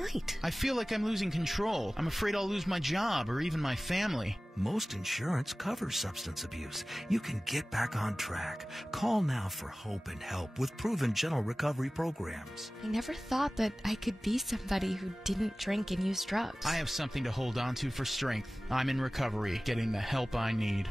night. I feel like I'm losing control. I'm afraid I'll lose my job or even my family. Most insurance covers substance abuse. You can get back on track. Call now for hope and help with proven gentle recovery programs. I never thought that I could be somebody who didn't drink and use drugs. I have something to hold on to for strength. I'm in recovery, getting the help I need.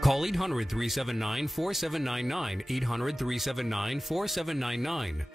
Call 800 379 4799. 800 379 4799.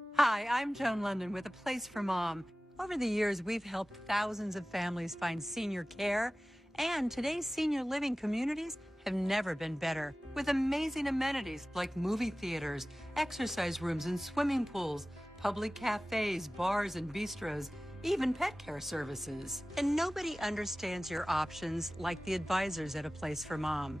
Hi, I'm Joan Lunden with A Place for Mom. Over the years, we've helped thousands of families find senior care, and today's senior living communities have never been better. With amazing amenities like movie theaters, exercise rooms, and swimming pools, public cafes, bars, and bistros, even pet care services. And nobody understands your options like the advisors at A Place for Mom.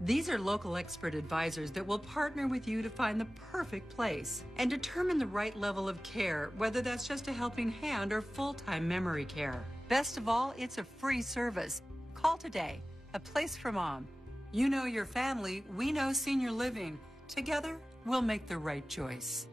These are local expert advisors that will partner with you to find the perfect place and determine the right level of care, whether that's just a helping hand or full time memory care. Best of all, it's a free service. Call today. A Place for Mom. You know your family, we know senior living. Together, we'll make the right choice.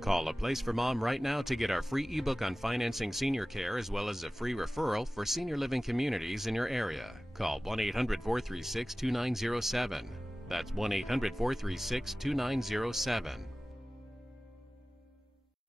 Call A Place for Mom right now to get our free ebook on financing senior care as well as a free referral for senior living communities in your area. Call 1 800 436 2907. That's 1 800 436 2907.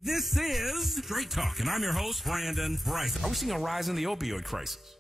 This is Straight Talk, and I'm your host, Brandon Brice. Are we seeing a rise in the opioid crisis?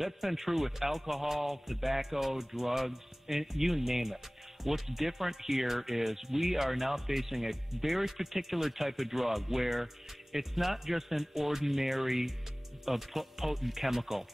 That's been true with alcohol, tobacco, drugs, and you name it. What's different here is we are now facing a very particular type of drug where it's not just an ordinary uh, potent chemical.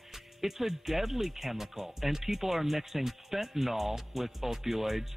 It's a deadly chemical, and people are mixing fentanyl with opioids,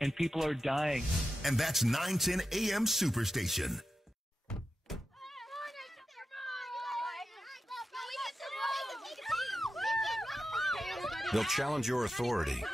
and people are dying. And that's 910 AM Superstation. They'll challenge your authority.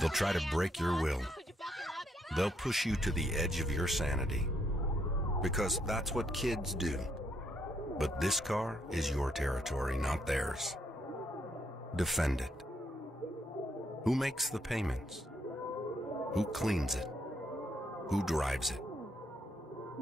They'll try to break your will. They'll push you to the edge of your sanity. Because that's what kids do. But this car is your territory, not theirs. Defend it. Who makes the payments? Who cleans it? Who drives it?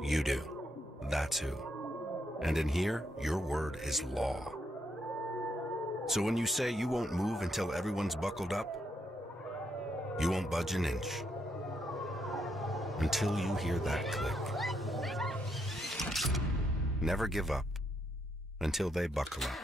You do. That's who. And in here, your word is law. So when you say you won't move until everyone's buckled up, you won't budge an inch. Until you hear that click. Never give up until they buckle up.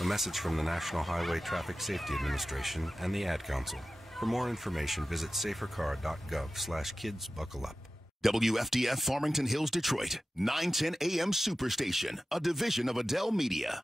A message from the National Highway Traffic Safety Administration and the Ad Council. For more information, visit safercar.gov slash kids buckle up. WFDF Farmington Hills, Detroit, 910 AM Superstation, a division of Adell Media.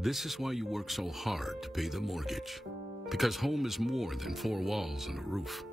This is why you work so hard to pay the mortgage. Because home is more than four walls and a roof.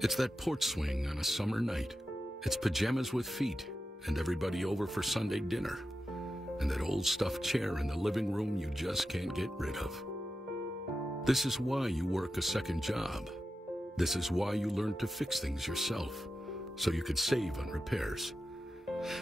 It's that porch swing on a summer night. It's pajamas with feet and everybody over for Sunday dinner. And that old stuffed chair in the living room you just can't get rid of. This is why you work a second job. This is why you learn to fix things yourself, so you could save on repairs.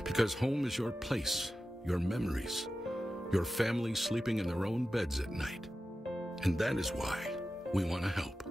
Because home is your place, your memories, your family sleeping in their own beds at night. And that is why we want to help.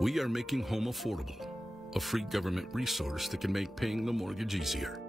We are making home affordable, a free government resource that can make paying the mortgage easier.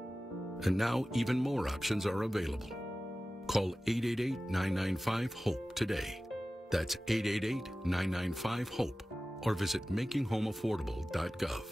And now even more options are available. Call 888-995-HOPE today. That's 888-995-HOPE or visit makinghomeaffordable.gov.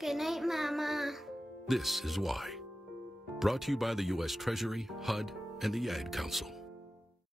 Good night, Mama. This is why. Brought to you by the U.S. Treasury, HUD, and the Ad Council.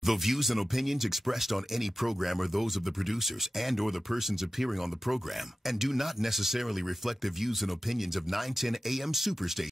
The views and opinions expressed on any program are those of the producers and or the persons appearing on the program and do not necessarily reflect the views and opinions of 910 AM Superstation.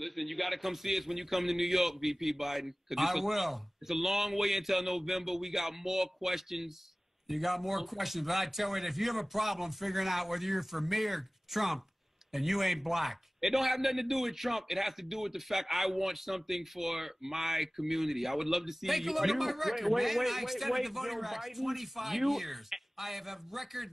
Listen, you got to come see us when you come to New York, VP Biden. I a, will. It's a long way until November. We got more questions. You got more oh. questions, but I tell you, if you have a problem figuring out whether you're for me or Trump, then you ain't black. It don't have nothing to do with Trump. It has to do with the fact I want something for my community. I would love to see Take you. a look at my record, wait, man. wait, I wait, extended wait, the voting rights 25 you- years. I have a record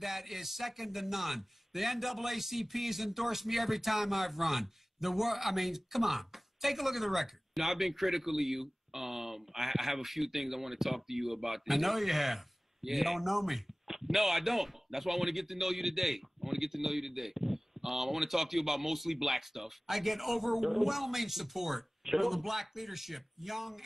that is second to none. The NAACP has endorsed me every time I've run. The war. I mean, come on. Take a look at the record. You know, I've been critical of you. Um, I, I have a few things I want to talk to you about. This. I know you have. Yeah. You don't know me. No, I don't. That's why I want to get to know you today. I want to get to know you today. Um, I want to talk to you about mostly black stuff. I get overwhelming support from the black leadership, young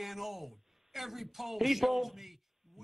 and old. Every poll People, shows me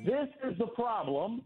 this is the problem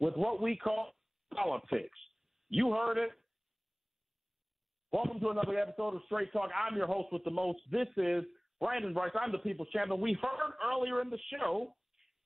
with what we call politics. You heard it. Welcome to another episode of Straight Talk. I'm your host with the most. This is Brandon Brice. I'm the People's Champion. We heard earlier in the show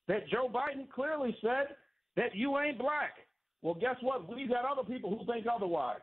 that Joe Biden clearly said that you ain't black. Well, guess what? We've got other people who think otherwise.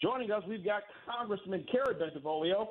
Joining us, we've got Congressman Kerry Bentivolio.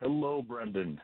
Hello, Brendan.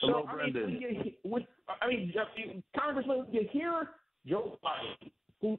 So, Hello, I mean, Brendan. when you, when, I mean, Congressman, you hear Joe Biden, who's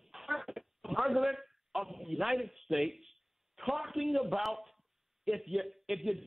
president of the United States, talking about if you if you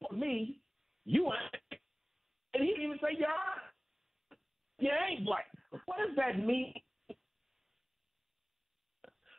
for me, you ain't, and he didn't even say you are, you ain't black. What does that mean?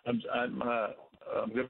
I'm I'm uh, I'm.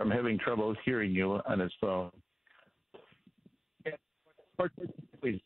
I'm having trouble hearing you on his phone. Please.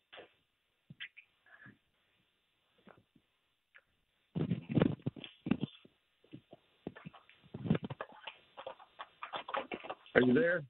Are you there?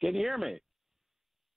Can you hear me?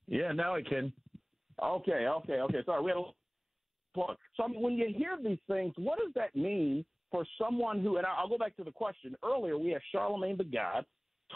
Yeah, now I can. Okay, okay, okay. Sorry, we had a plug. So I mean, when you hear these things, what does that mean for someone who? And I'll go back to the question earlier. We have Charlemagne the God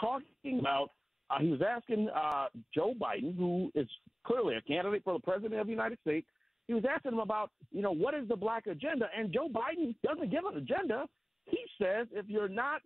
talking about. Uh, he was asking uh, Joe Biden, who is clearly a candidate for the president of the United States. He was asking him about, you know, what is the black agenda? And Joe Biden doesn't give an agenda. He says, if you're not,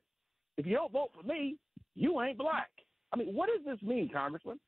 if you don't vote for me, you ain't black. I mean, what does this mean, Congressman?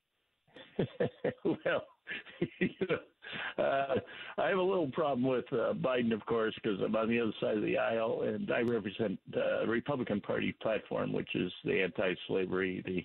well, you know, uh, I have a little problem with uh, Biden, of course, because I'm on the other side of the aisle, and I represent uh, the Republican Party platform, which is the anti-slavery, the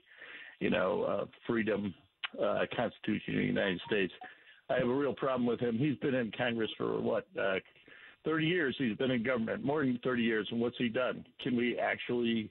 you know uh, freedom uh, Constitution of the United States. I have a real problem with him. He's been in Congress for what? Uh, 30 years he's been in government, more than 30 years, and what's he done? Can we actually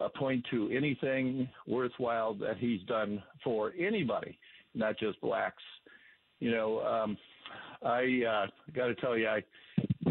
uh, point to anything worthwhile that he's done for anybody, not just blacks. You know, um, I uh, got to tell you, I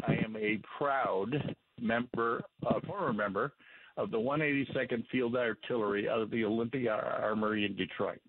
I am a proud member, a former member of the 182nd Field Artillery out of the Olympia Armory in Detroit.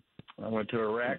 I went to Iraq.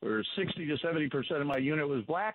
Where 60 to 70 percent of my unit was black,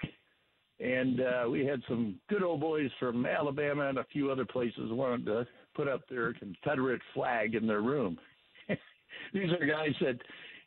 and uh, we had some good old boys from Alabama and a few other places wanted to put up their Confederate flag in their room. These are guys that,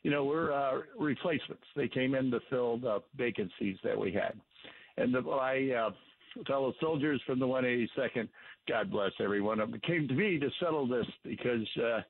you know, were uh, replacements. They came in to fill the vacancies that we had. And the, my uh, fellow soldiers from the 182nd, God bless every one of them, came to me to settle this because, uh,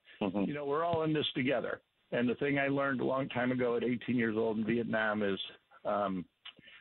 you know, we're all in this together. And the thing I learned a long time ago at 18 years old in Vietnam is um,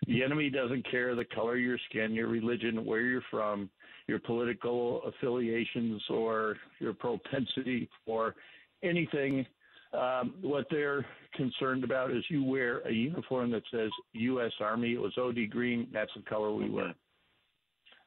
the enemy doesn't care the color of your skin, your religion, where you're from, your political affiliations, or your propensity for anything. Um, what they're concerned about is you wear a uniform that says U.S. Army. It was OD green. That's the color we wear.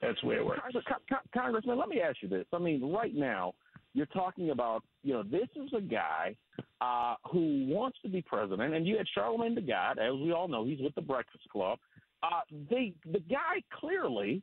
That's the way it works. Con- Con- Congressman, let me ask you this. I mean, right now, you're talking about, you know, this is a guy uh, who wants to be president, and you had Charlemagne the God, as we all know, he's with the Breakfast Club. Uh, the the guy clearly,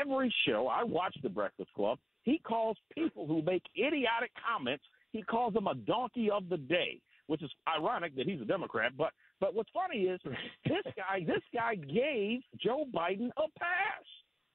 every show I watch the Breakfast Club, he calls people who make idiotic comments. He calls them a donkey of the day, which is ironic that he's a Democrat. But but what's funny is this guy this guy gave Joe Biden a pass.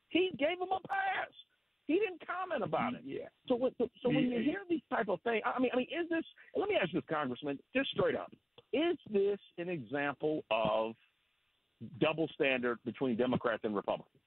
He gave him a pass. He didn't comment about it. Yeah. So, when- so, so when you hear these type of things, I mean, I mean, is this? Let me ask this, Congressman, just straight up: Is this an example of double standard between Democrats and Republicans?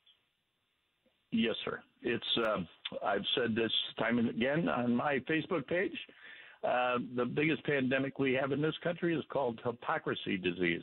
Yes, sir. It's um, I've said this time and again on my Facebook page. Uh, the biggest pandemic we have in this country is called hypocrisy disease,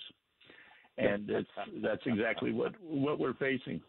and it's that's exactly what what we're facing.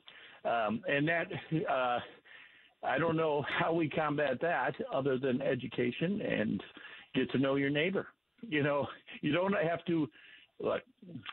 Um, and that uh, I don't know how we combat that other than education and get to know your neighbor. You know, you don't have to. Look,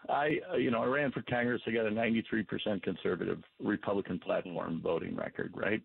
I uh, you know I ran for Congress. I got a 93% conservative Republican platform voting record, right?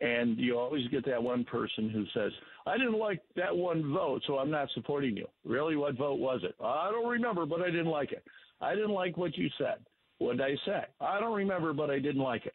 And you always get that one person who says, I didn't like that one vote, so I'm not supporting you. Really, what vote was it? I don't remember, but I didn't like it. I didn't like what you said. What did I say? I don't remember, but I didn't like it.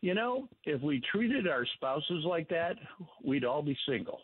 You know, if we treated our spouses like that, we'd all be single.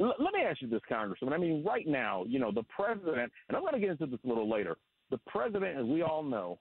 L- let me ask you this, Congressman. I mean, right now, you know, the president, and I'm going to get into this a little later. The president, as we all know,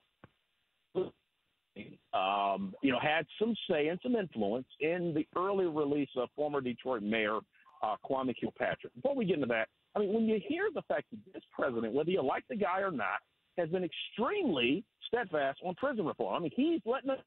um, you know, had some say and some influence in the early release of former Detroit Mayor uh, Kwame Kilpatrick. Before we get into that, I mean, when you hear the fact that this president, whether you like the guy or not, has been extremely steadfast on prison reform. I mean, he's letting out.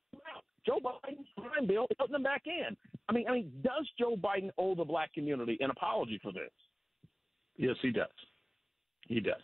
Joe Biden's crime bill is putting them back in. I mean, I mean, does Joe Biden owe the black community an apology for this? Yes, he does. He does.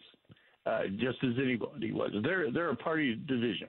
Uh, just as anybody was. They're they're a party division.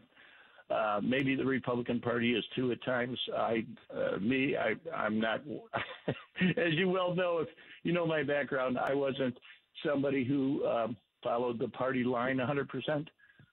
Uh, maybe the Republican Party is too at times. I, uh, me, I, I'm not. as you well know, if you know my background, I wasn't somebody who um, followed the party line 100%.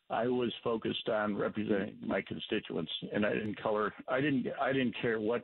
I was focused on representing my constituents, and I didn't color. I didn't. I didn't care what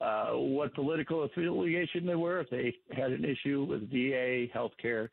uh, what political affiliation they were. If they had an issue with VA, healthcare,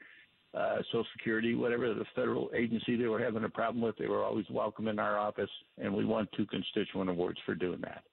uh, Social Security, whatever the federal agency they were having a problem with, they were always welcome in our office, and we won two constituent awards for doing that.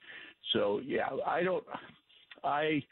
So yeah, I don't. I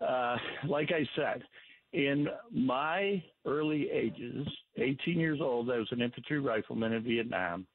uh, like I said, in my early ages, 18 years old, I was an infantry rifleman in Vietnam,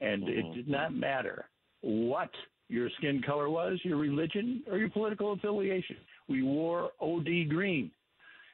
and mm-hmm. it did not matter what your skin color was, your religion, or your political affiliation. We wore OD green.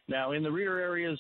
Now, in the rear areas,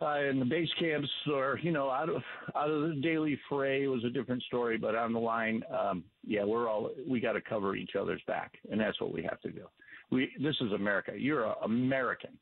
uh, in the base camps, or you know, out of out of the daily fray was a different story. But on the line, um, yeah, we're all we got to cover each other's back, and that's what we have to do. We this is America. You're an American.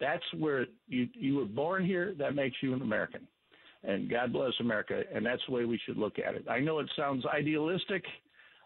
That's where you you were born here. That makes you an American, and God bless America. And that's the way we should look at it. I know it sounds idealistic,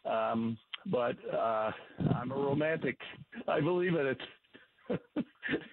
um, but uh, I'm a romantic. I believe in it.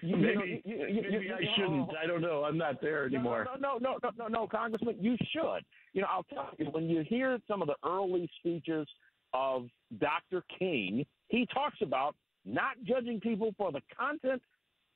you, maybe, you know, you, maybe I shouldn't. I don't know. I'm not there anymore. No, no, no, no, no, no, Congressman. You should. You know, I'll tell you when you hear some of the early speeches of Dr. King, he talks about not judging people for the content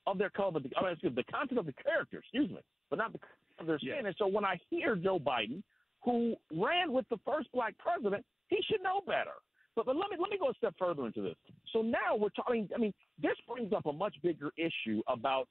of their color, but the, I mean, excuse, the content of the character, excuse me, but not the of their skin. And so when I hear Joe Biden, who ran with the first black president, he should know better. But, but let me let me go a step further into this. So now we're talking. I mean, this brings up a much bigger issue about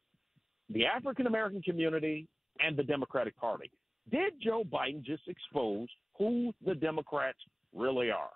the African American community and the Democratic Party. Did Joe Biden just expose who the Democrats really are?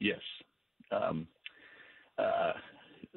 Yes. Um, uh,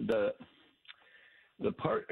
the the part,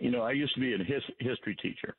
you know, I used to be a his, history teacher.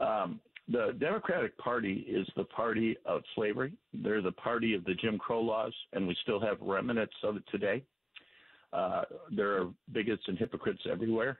Um, the Democratic Party is the party of slavery. They're the party of the Jim Crow laws, and we still have remnants of it today. Uh, there are bigots and hypocrites everywhere.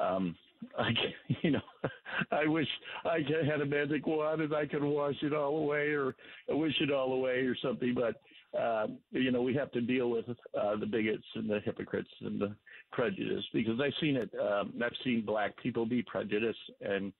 Um, I, you know, I wish I had a magic wand and I could wash it all away, or wish it all away, or something. But uh, you know, we have to deal with uh, the bigots and the hypocrites and the prejudice because I've seen it. Um, I've seen black people be prejudiced, and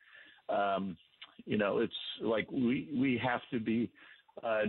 um, you know, it's like we we have to be. Uh,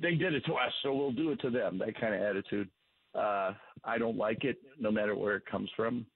they did it to us, so we'll do it to them. That kind of attitude. Uh, I don't like it, no matter where it comes from.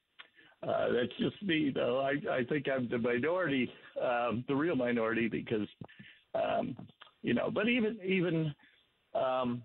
Uh, that's just me, though. I, I think I'm the minority, um, the real minority, because um, you know. But even even um,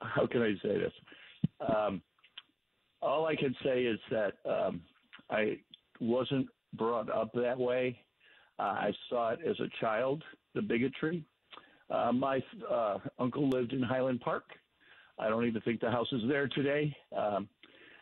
how can I say this? Um, all I can say is that um, I wasn't brought up that way. Uh, I saw it as a child, the bigotry. Uh, my uh, uncle lived in Highland Park. I don't even think the house is there today, um,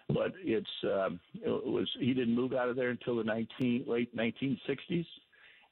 but it's um, it was he didn't move out of there until the 19 late 1960s,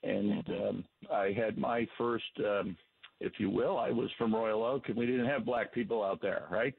and um, I had my first, um, if you will, I was from Royal Oak, and we didn't have black people out there, right?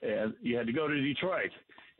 And you had to go to Detroit,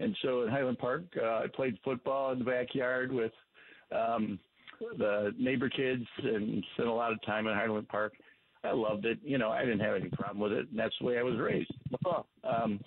and so in Highland Park, uh, I played football in the backyard with um, the neighbor kids and spent a lot of time in Highland Park. I loved it. You know, I didn't have any problem with it, and that's the way I was raised. Um,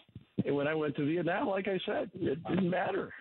and when I went to Vietnam, like I said, it didn't matter.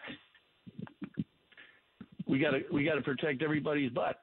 We got to we got to protect everybody's butt.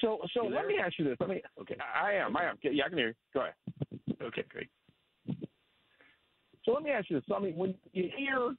So, so let me ask you this. Let me. Okay, I am. I am. Yeah, I can hear you. Go ahead. Okay, great. So let me ask you this. I mean, when you hear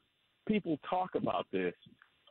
people talk about this,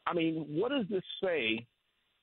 I mean, what does this say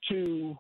to?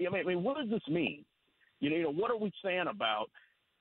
I mean, I mean, what does this mean? You know, what are we saying about?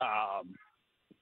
Um,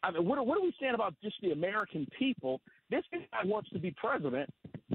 I mean, what are, what are we saying about just the American people? This guy wants to be president,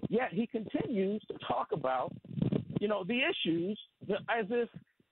yet he continues to talk about, you know, the issues as if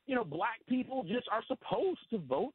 you know black people just are supposed to vote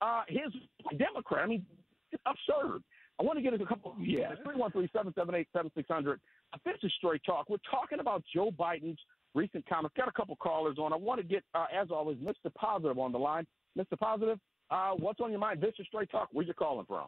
uh, his Democrat. I mean, it's absurd. I want to get into a couple. Yeah. Three one three seven seven eight seven six hundred. This is straight talk. We're talking about Joe Biden's recent comments. Got a couple callers on. I want to get, uh, as always, Mr. Positive on the line. Mr. Positive, uh, what's on your mind? This is straight talk. Where you calling from?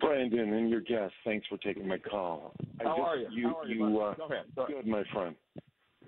Brandon and your guest, thanks for taking my call. I How just, are you? You, How are you, you, buddy? uh, Go ahead. Go ahead. good, my friend.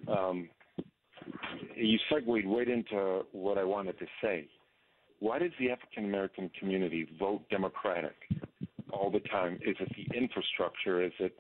Um, you segued right into what I wanted to say. Why does the African American community vote Democratic all the time? Is it the infrastructure? Is it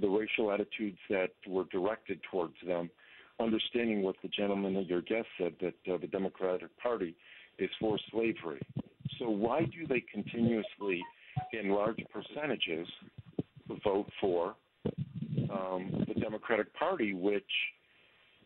the racial attitudes that were directed towards them? Understanding what the gentleman that your guest said that uh, the Democratic Party is for slavery. So why do they continuously, in large percentages, vote for um, the Democratic Party, which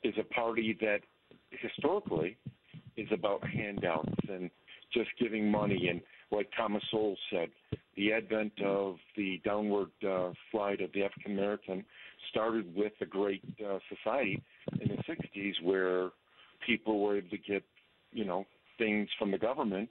is a party that historically is about handouts and just giving money. And like Thomas Sowell said, the advent of the downward uh, slide of the African American started with the Great uh, Society in the 60s, where people were able to get, you know, things from the government,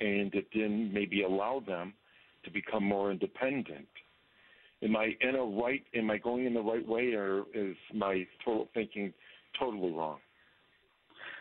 and it didn't maybe allow them to become more independent. Am I in a right? Am I going in the right way, or is my total thinking totally wrong?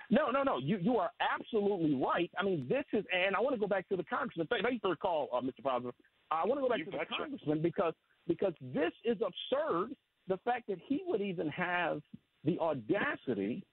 No, no, no. You you are absolutely right. I mean, this is, and I want to go back to the congressman. Thank you for the call, uh, Mr. Positive. I want to go back You to the congressman because because this is absurd. The fact that he would even have the audacity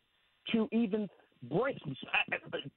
to even bring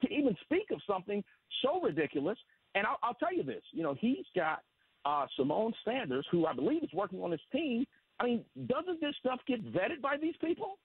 to even speak of something so ridiculous. And I'll, I'll tell you this. You know, he's got uh, Symone Sanders, who I believe is working on his team. I mean, doesn't this stuff get vetted by these people?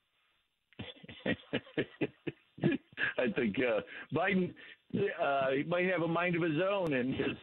I think uh, Biden uh, he might have a mind of his own, and his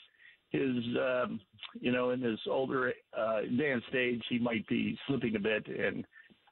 his um, you know in his older uh, advanced age, he might be slipping a bit, and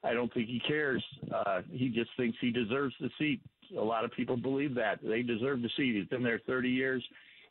I don't think he cares. Uh, he just thinks he deserves the seat. A lot of people believe that they deserve the seat. He's been there 30 years.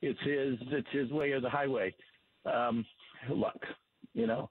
It's his. It's his way or the highway. Um, look, you know.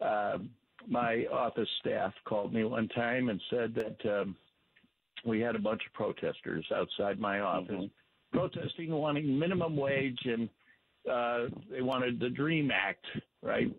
Um, my office staff called me one time and said that um, we had a bunch of protesters outside my office protesting, wanting minimum wage, and uh, they wanted the Dream Act, right?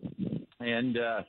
And uh,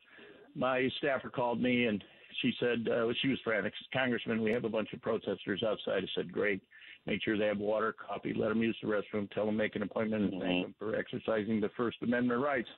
my staffer called me and she said uh, she was frantic. Congressman, we have a bunch of protesters outside. I said, great. Make sure they have water, coffee, let them use the restroom, tell them make an appointment, and thank them for exercising the First Amendment rights.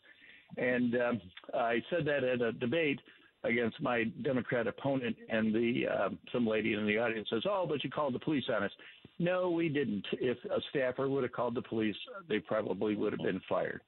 And um, I said that at a debate against my Democrat opponent, and the um, some lady in the audience says, "Oh, but you called the police on us." No, we didn't. If a staffer would have called the police, they probably would have been fired.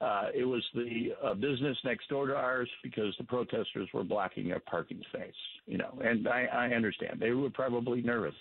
Uh, it was the uh, business next door to ours because the protesters were blocking a parking space, you know, and I, I understand they were probably nervous.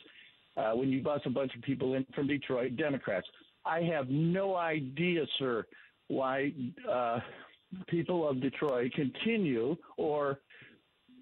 Uh, when you bus a bunch of people in from Detroit, Democrats, I have no idea, sir, why uh, people of Detroit continue or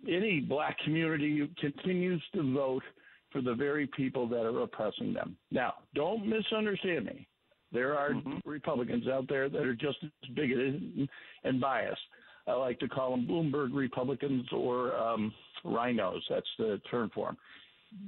any black community continues to vote for the very people that are oppressing them. Now, don't misunderstand me. There are Republicans out there that are just as bigoted and biased. I like to call them Bloomberg Republicans or um, RINOs. That's the term for them.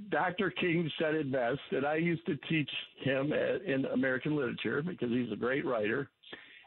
Dr. King said it best, and I used to teach him at, in American literature because he's a great writer.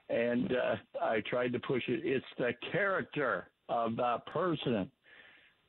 And uh, I tried to push it. It's the character of the person.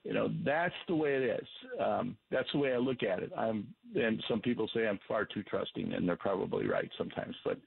You know, that's the way it is. Um, that's the way I look at it. I'm, and some people say I'm far too trusting, and they're probably right sometimes. But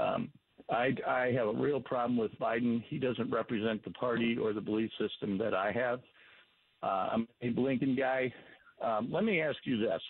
um, I, I have a real problem with Biden. He doesn't represent the party or the belief system that I have. Uh, I'm a Lincoln guy. Um, let me ask you this: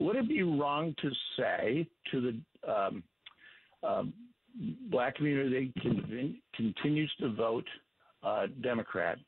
Would it be wrong to say to the um, um, black community continues to vote uh, Democrat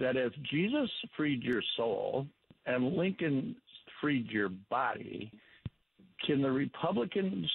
that if Jesus freed your soul and Lincoln freed your body, can the Republicans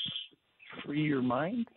free your mind?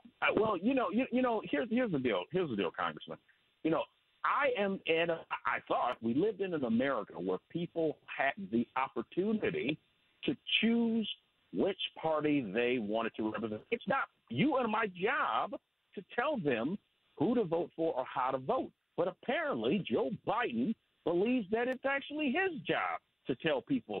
Uh, well, you know, you, you know, here's here's the deal. Here's the deal, Congressman. You know, I am, and I thought we lived in an America where people had the opportunity to choose which party they wanted to represent. It's not you and my job to tell them who to vote for or how to vote. But apparently, Joe Biden believes that it's actually his job to tell people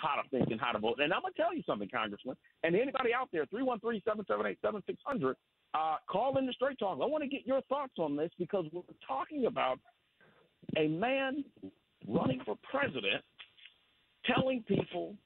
how to think and how to vote. And I'm going to tell you something, Congressman, and anybody out there, 313 778 7600, uh, call in the Straight Talk. I want to get your thoughts on this because we're talking about a man running for president telling people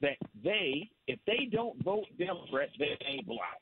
that they, if they don't vote Democrat, they ain't black.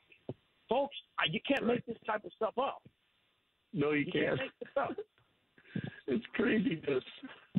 Folks, you can't make this type of stuff up. No, you, can't. can't make this up. it's craziness.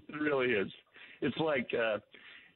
It really is. It's like uh,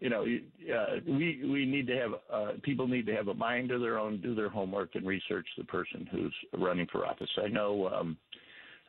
you know, uh, we we need to have uh, people need to have a mind of their own, do their homework, and research the person who's running for office. I know um,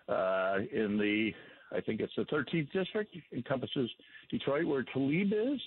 uh, in the I think it's the 13th district encompasses Detroit, where Tlaib is.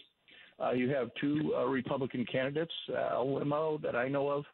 Uh, you have two uh, Republican candidates, uh, Limo that I know of,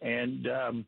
and um,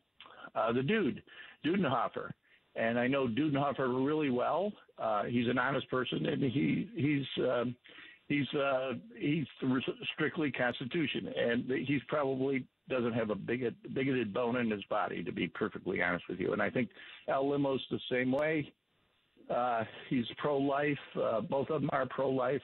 uh, the dude, Dudenhoefer. And I know Dudenhoefer really well. Uh, he's an honest person, and he he's um, he's uh, he's strictly Constitution, and he's probably doesn't have a bigot, bigoted bone in his body, to be perfectly honest with you. And I think Al Limo's the same way. Uh, he's pro-life. Uh, both of them are pro-life,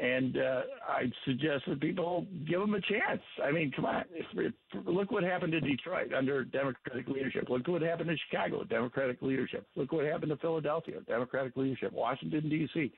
and uh, I'd suggest that people give them a chance. I mean, come on, if, if, look what happened to Detroit under Democratic leadership. Look what happened to Chicago, Democratic leadership. Look what happened to Philadelphia, Democratic leadership. Washington D.C.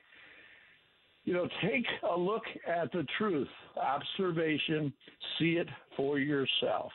You know, take a look at the truth, observation, see it for yourself.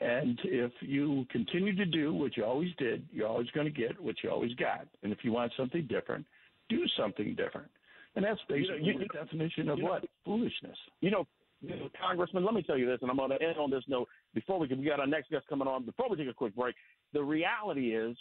And if you continue to do what you always did, you're always going to get what you always got. And if you want something different, do something different. And that's You know, you- the definition of you know- what? Foolishness. You know, you know, Congressman, let me tell you this, and I'm going to end on this note before we can, we got our next guest coming on. Before we take a quick break, the reality is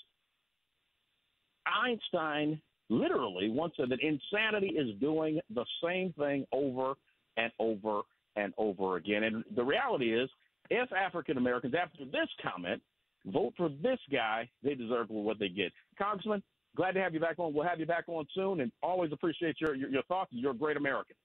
Einstein literally once said that insanity is doing the same thing over and over and over again. And the reality is, if African Americans, after this comment, vote for this guy, they deserve what they get. Congressman, glad to have you back on. We'll have you back on soon, and always appreciate your your, your thoughts. You're a great American.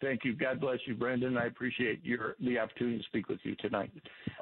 Thank you. God bless you, Brendan. I appreciate your the opportunity to speak with you tonight.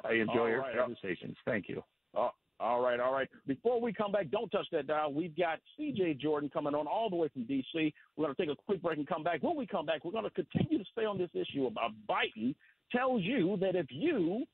I enjoy our right. conversations. Thank you. Oh, all right, all right. Before we come back, don't touch that dial. We've got CJ Jordan coming on all the way from D.C. We're going to take a quick break and come back. When we come back, we're going to continue to stay on this issue about Biden tells you that if you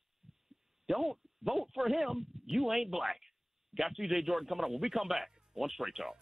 don't vote for him, you ain't black. Got CJ Jordan coming on. When we come back on Straight Talk.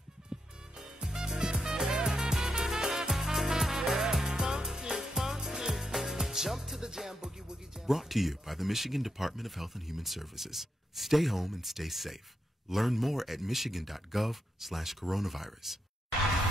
Jump to the jam, boogie woogie jam. Brought to you by the Michigan Department of Health and Human Services. Stay home and stay safe. Learn more at michigan.gov slash coronavirus.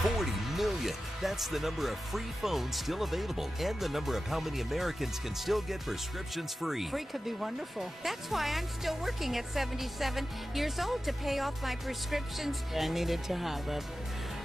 40 million. That's the number of free phones still available and the number of how many Americans can still get prescriptions free. Free could be wonderful. That's why I'm still working at 77 years old to pay off my prescriptions. I needed to have a,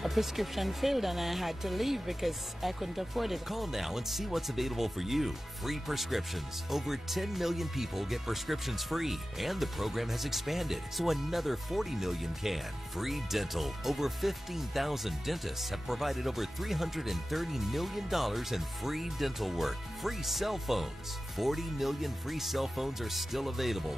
a prescription filled and I had to leave because I couldn't afford it. Call now and see what's available for you. Free prescriptions. Over 10 million people get prescriptions free, and the program has expanded, so another 40 million can. Free dental. Over 15,000 dentists have provided over $330 million in free dental work. Free cell phones. 40 million free cell phones are still available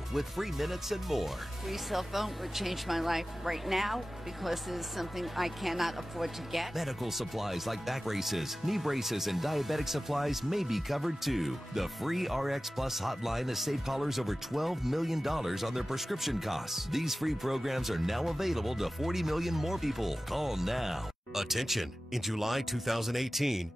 with free minutes and more. Free cell phone would change my life right now because it is something I cannot afford to get. Medical supplies like back braces, knee braces, and diabetic supplies may be covered too. The free RX Plus hotline has saved callers over $12 million on their prescription costs. These free programs are now available to 40 million more people. Call now. Attention! In July 2018,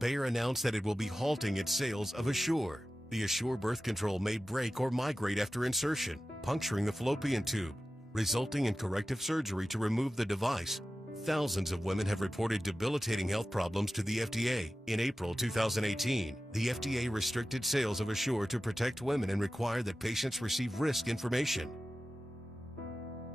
Bayer announced that it will be halting its sales of Essure. The Essure birth control may break or migrate after insertion, puncturing the fallopian tube, resulting in corrective surgery to remove the device. Thousands of women have reported debilitating health problems to the FDA. In April 2018, the FDA restricted sales of Essure to protect women and require that patients receive risk information.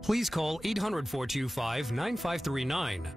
Please call 800 425 9539.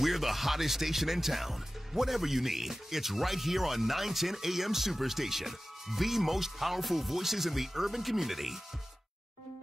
We're the hottest station in town. Whatever you need, it's right here on 910 AM Superstation. The most powerful voices in the urban community.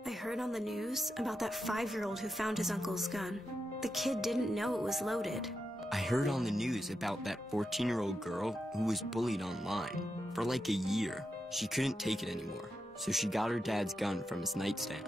I heard on the news about that five year old who found his uncle's gun. The kid didn't know it was loaded. I heard on the news about that 14 year old girl who was bullied online for like a year. She couldn't take it anymore, so she got her dad's gun from his nightstand.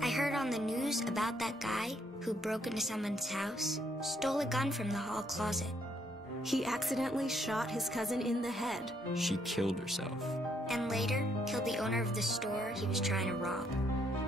I heard on the news about that guy who broke into someone's house, stole a gun from the hall closet. He accidentally shot his cousin in the head. She killed herself. And later, killed the owner of the store he was trying to rob.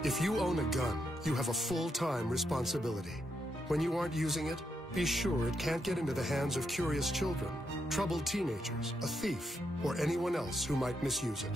If you own a gun, you have a full-time responsibility. When you aren't using it, be sure it can't get into the hands of curious children, troubled teenagers, a thief, or anyone else who might misuse it.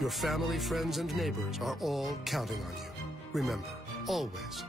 Your family, friends, and neighbors are all counting on you. Remember, always,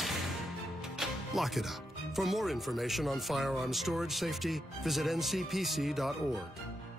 lock it up. For more information on firearm storage safety, visit ncpc.org.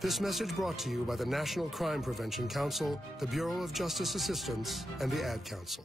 This message brought to you by the National Crime Prevention Council, the Bureau of Justice Assistance, and the Ad Council.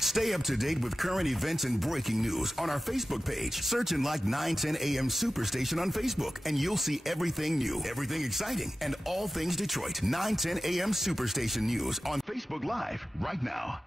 Stay up to date with current events and breaking news on our Facebook page. Search and like 910 AM Superstation on Facebook, and you'll see everything new, everything exciting, and all things Detroit. 910 AM Superstation News on Facebook Live right now.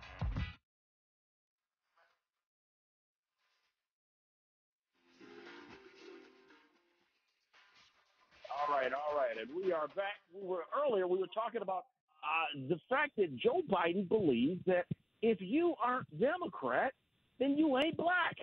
We are back. We were earlier, we were talking about uh, the fact that Joe Biden believes that if you aren't Democrat, then you ain't black.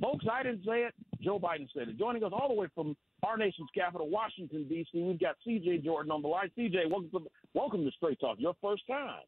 Folks, I didn't say it. Joe Biden said it. Joining us all the way from our nation's capital, Washington, D.C., we've got C.J. Jordan on the line. C.J., welcome to, welcome to Straight Talk. Your first time.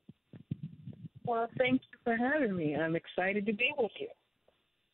Well, thank you for having me. I'm excited to be with you.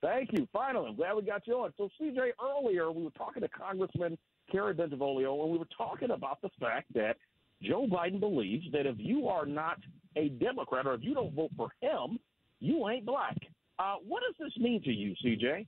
Thank you. Finally, I'm glad we got you on. So, CJ, earlier we were talking to Congressman Kerry Bentivolio, and we were talking about the fact that Joe Biden believes that if you are not a Democrat or if you don't vote for him, you ain't black. Uh, what does this mean to you, CJ,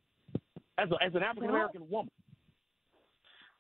as, a, as an African American Well, woman?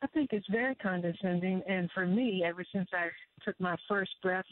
I think it's very condescending, and for me, ever since I took my first breath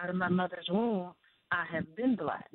out of my mother's womb, I have been black.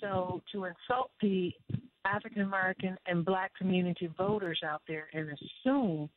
So to insult the African American and black community voters out there and assume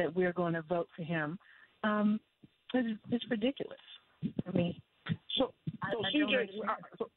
that we're going to vote for him, um, it's, it's ridiculous. I mean, so I, so I CJ, uh, so,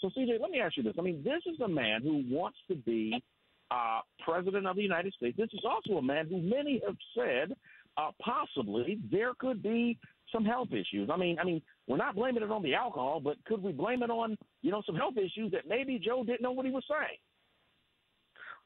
so CJ, let me ask you this. I mean, this is a man who wants to be uh, president of the United States. This is also a man who many have said uh, possibly there could be some health issues. I mean, I mean, we're not blaming it on the alcohol, but could we blame it on you know some health issues that maybe Joe didn't know what he was saying?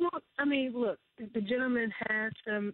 Well, I mean, look, the gentleman has some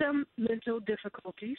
some mental difficulties,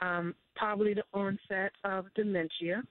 um, probably the onset of dementia.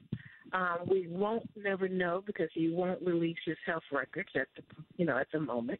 Um, we won't never know because he won't release his health records at the you know at the moment,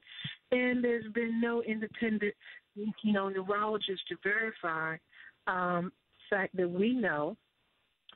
and there's been no independent you know neurologist to verify um, fact that we know.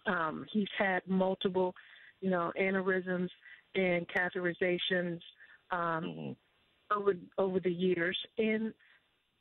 Um, he's had multiple you know aneurysms and catheterizations um, over over the years, and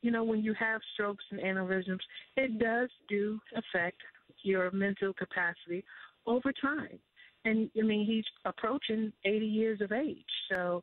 you know when you have strokes and aneurysms, it does do affect your mental capacity over time. And I mean, he's approaching 80 years of age, so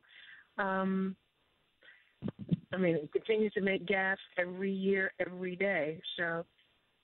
um, I mean, it continues to make gas every year, every day. So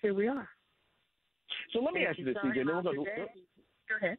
here we are. So let me ask you this, CJ. Then off we're gonna- today- Go ahead.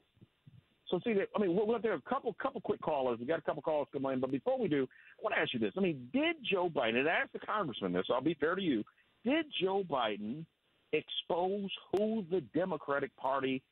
So see that I mean we're, we're there a couple couple quick callers. We got a couple callers coming in, but before we do, I want to ask you this. I mean, did Joe Biden? And I asked the congressman this. So I'll be fair to you. Did Joe Biden expose who the Democratic Party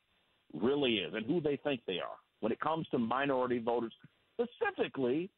really is and who they think they are when it comes to minority voters, specifically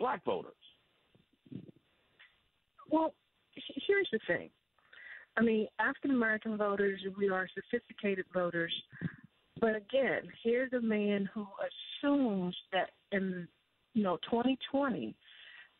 black voters? Well, here's the thing. I mean, African American voters, we are sophisticated voters. But again, here's a man who assumes that in you know 2020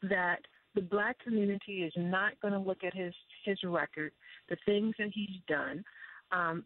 that the black community is not going to look at his his record, the things that he's done. Um,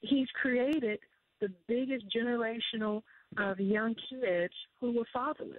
he's created the biggest generational of young kids who were fatherless.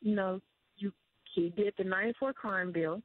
You know, you He did the 94 crime bill.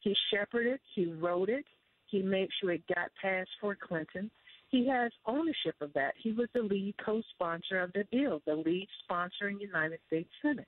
He shepherded, he wrote it, he made sure it got passed for Clinton. He has ownership of that. He was the lead co sponsor of the bill, the lead sponsor in United States Senate.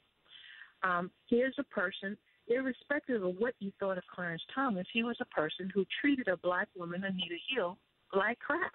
Um, here's a person, irrespective of what you thought of Clarence Thomas, he was a person who treated a black woman, Anita Hill, like crap.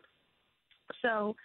So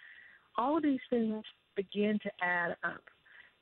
all of these things begin to add up.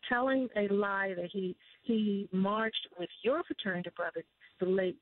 Telling a lie that he he marched with your fraternity brother, the late,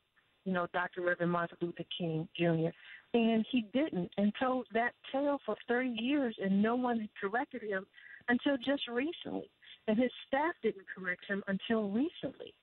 you know, Dr. Reverend Martin Luther King Jr. And he didn't, and told that tale for 30 years, and no one corrected him until just recently. And his staff didn't correct him until recently.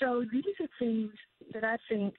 So these are things that I think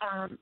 um,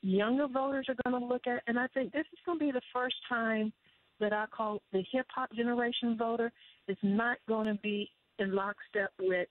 younger voters are going to look at, and I think this is going to be the first time that I call the hip hop generation voter is not going to be in lockstep with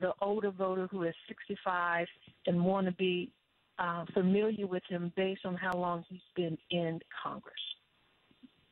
the older voter who is 65 and want to be uh, familiar with him based on how long he's been in Congress.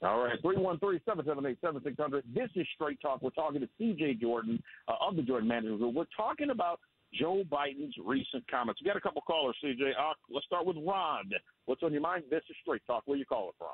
All right, 313-778-7600. This is Straight Talk. We're talking to CJ Jordan uh, of the Jordan Management Group. We're talking about Joe Biden's recent comments. We got a couple callers, CJ. Uh, let's start with Rod. What's on your mind? This is Straight Talk. Where you calling from?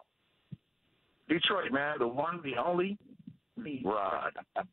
Detroit, man. The one, the only, Rod.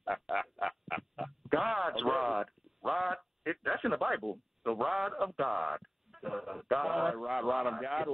God's rod. Rod, it, that's in the Bible. The rod of God. Uh, God. Right, Rod, Rod of God.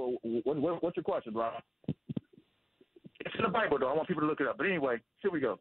What, what, what's your question, Rod? It's in the Bible, though. I want people to look it up. But anyway, here we go.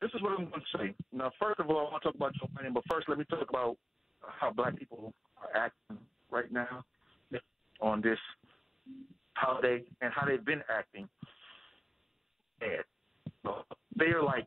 This is what I'm going to say. Now, first of all, I want to talk about Joe Biden, but first, let me talk about how black people are acting right now on this holiday and how they've been acting. They are like,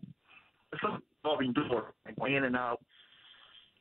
it's like revolving door, like in and out.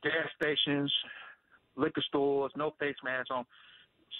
Gas stations, liquor stores, no face masks on.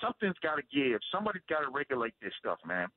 Something's got to give. Somebody's got to regulate this stuff, man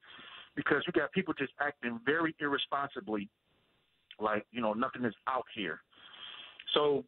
because you got people just acting very irresponsibly, like you know nothing is out here. So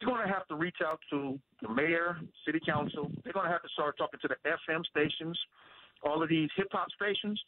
you're going to have to reach out to the mayor, city council. They're going to have to start talking to the FM stations, all of these hip hop stations.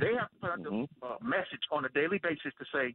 They have to put out the uh, message on a daily basis to say,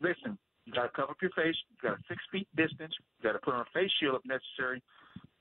listen, you got to cover up your face. You got a six feet distance. You got to put on a face shield if necessary.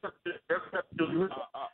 Uh,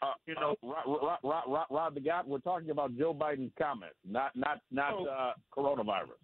uh, you know, Rod, Rod, Rod, Rod the God, we're talking about Joe Biden's comments, not not not Oh. uh, coronavirus.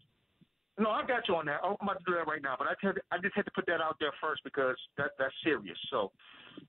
No, I got you on that. I'm about to do that right now, but I had I just had to put that out there first because that that's serious. So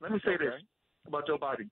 let me say this about Joe Biden.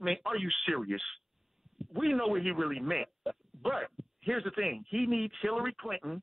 I mean, are you serious? We know what he really meant, but here's the thing: he needs Hillary Clinton.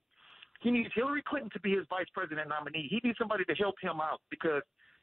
He needs Hillary Clinton to be his vice president nominee. He needs somebody to help him out because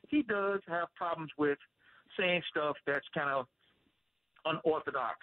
he does have problems with saying stuff that's kind of unorthodox.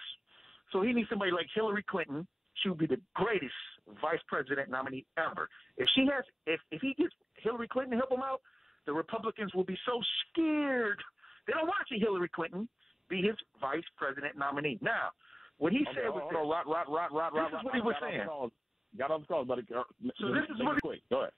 So he needs somebody like Hillary Clinton. She would be the greatest vice president nominee ever. If she has, if if he gets Hillary Clinton to help him out, the Republicans will be so scared. They don't want to see Hillary Clinton be his vice president nominee. Now, what he Okay, said was this. on, Rod, Rod, Rod, Rod, This Rod, is what he was saying. calls. Got off the calls, buddy. uh, So this is what quick. Go ahead.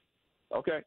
Okay.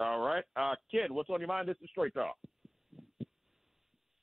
All right, uh, kid, what's on your mind? This is straight talk.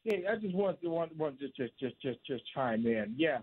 Yeah, I just want to want, want to just just just just chime in. Yeah.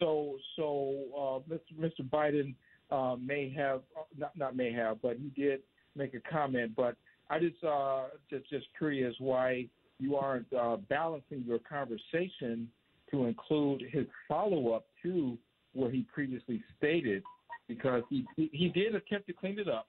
So so uh, Mr. Mr. Biden uh, may have not not may have, but he did make a comment. But I just uh, just just curious why you aren't uh, balancing your conversation to include his follow up to what he previously stated, because he he, did attempt to clean it up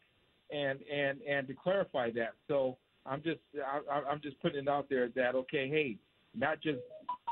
and and and to clarify that. So I'm just I, I'm just putting it out there that okay, hey, not just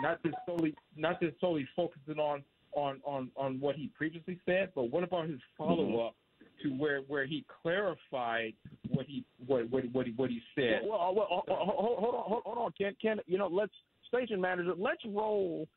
not just solely not just solely focusing on on on on what he previously said, but what about his mm-hmm. follow up to where where he clarified what he what what what he, what he said? Well, well, uh, uh, well, hold, hold, hold on, hold, hold on, Ken. Ken, you know, let's station manager. Let's roll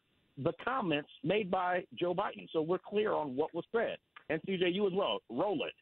the comments made by Joe Biden, so we're clear on what was said. And CJ, you as well. Roll it.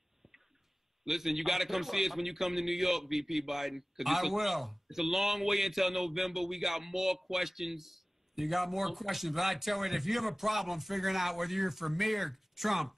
Listen, you got to come see us when you come to New York, VP Biden. 'cause I it's a, will. It's a long way until November. We got more questions. You got more questions, but I tell you, if you have a problem figuring out whether you're for me or Trump,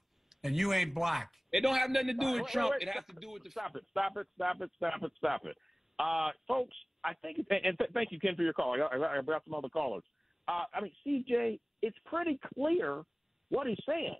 and you ain't black. It don't have nothing to do with wait, Trump. wait, It has to do with the. Stop it! Stop it! Stop it! Stop it! Stop it! Uh, folks, I think, and, and th- thank you, Ken, for your call. I got, I got- I got some other callers. Uh, I mean, CJ, it's pretty clear what he's saying.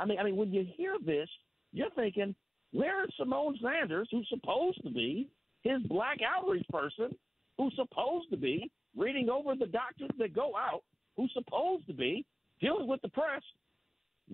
I mean, I mean, when you hear this, you're thinking, where is Symone Sanders, who's supposed to be his black outreach person, who's supposed to be reading over the documents that go out, who's supposed to be dealing with the press.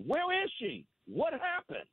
Where is she? What happened?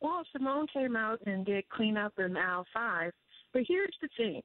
Well, Symone came out and did clean up in aisle five. But here's the thing: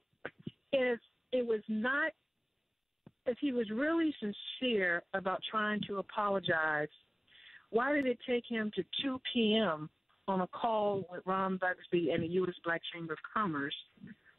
if it was not, if he was really sincere about trying to apologize, why did it take him to 2 p.m. on a call with Ron Busby and the U.S. Black Chamber of Commerce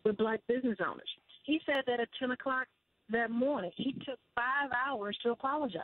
with black business owners? He said that at 10 o'clock that morning. He took five hours to apologize.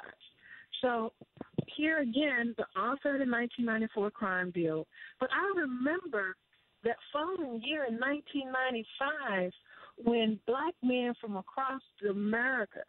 So here again, the author of the 1994 crime bill. But I remember that following year in 1995 when black men from across America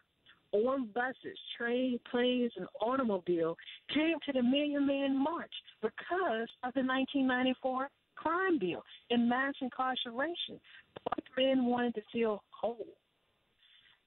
on buses, trains, planes, and automobile came to the Million Man March because of the 1994 crime bill and mass incarceration. Black men wanted to feel whole.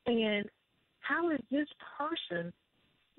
And how is this person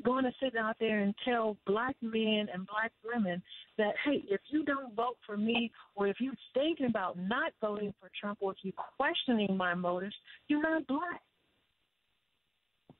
going to sit out there and tell black men and black women that, hey, if you don't vote for me, or if you're thinking about not voting for Trump, or if you're questioning my motives, you're not black?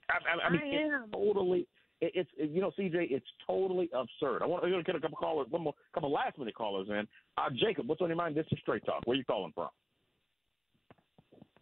I, I, I mean, I it's totally. It, it's it, you know, CJ, it's totally absurd. I want to get a couple callers, one more, couple last minute callers in. Uh, Jacob, what's on your mind? This is Straight Talk. Where are you calling from?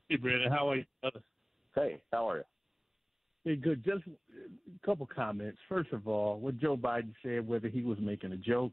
Hey, Brandon, how are you? Hey, how are you? Hey, good. Just a couple comments. First of all, what Joe Biden said, whether he was making a joke,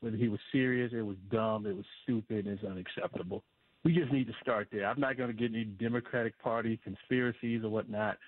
whether he was serious, it was dumb, it was stupid, it's unacceptable. We just need to start there. I'm not going to get any Democratic Party conspiracies or whatnot.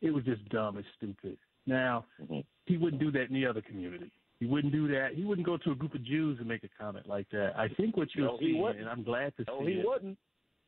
It was just dumb and stupid. Now, mm-hmm. he wouldn't do that in the other community. He wouldn't do that. He wouldn't go to a group of Jews and make a comment like that. I think what you're No, seeing, and I'm glad to No, see he it, wouldn't.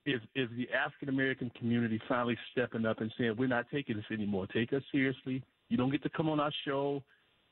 Is is the African American community finally stepping up and saying we're not taking this anymore. Take us seriously. You don't get to come on our show,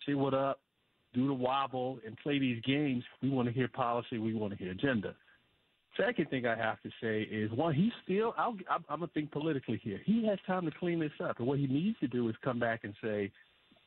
say what up, do the wobble, and play these games. We want to hear policy. We want to hear agenda. Second thing I have to say is one, he's still. I'll, I'm, I'm gonna think politically here. He has time to clean this up, and what he needs to do is come back and say,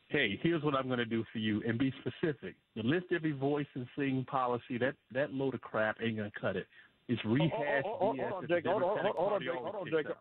"Hey, here's what I'm going to do for you," and be specific. The lift every voice and sing policy that that load of crap ain't gonna cut it. It's rehash Hold, on, that Jacob. Hold on, Democratic hold on, Party Jacob. Hold on, kicks Jacob.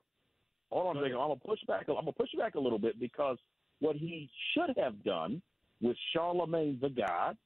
Hold on, Go Jacob. I'm gonna push back. I'm gonna push you back a little bit because what he should have done with Charlemagne the God,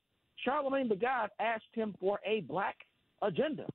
Charlemagne the God asked him for a black agenda,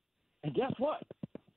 and guess what?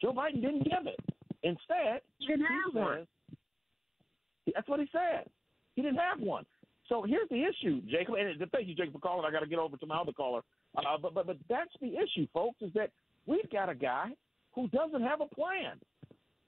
Joe Biden didn't give it. Instead, he didn't have he one. says- That's what he said. He didn't have one. So here's the issue, Jacob. And thank you, Jacob, for calling. I got to get over to my other caller. Uh, but but but that's the issue, folks. Is that we've got a guy who doesn't have a plan.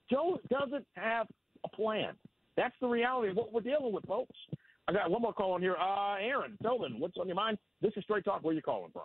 Joe doesn't have a plan. That's the reality of what we're dealing with, folks. I got one more call on here. Uh, Aaron Tobin, what's on your mind? This is Straight Talk. Where are you calling from?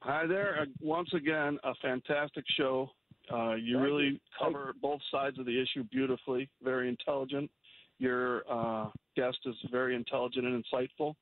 Hi there. Uh, once again, a fantastic show. Uh, you Thank really you. cover both sides of the issue beautifully. Very intelligent. Your uh, guest is very intelligent and insightful.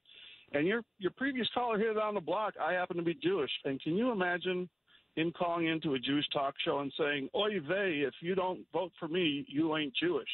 And your your previous caller here down the block, I happen to be Jewish. And can you imagine him calling into a Jewish talk show and saying, "Oy vey, if you don't vote for me, you ain't Jewish,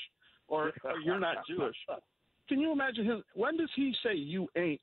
or, or you're not Jewish." Can you imagine him? When does he say "you ain't"?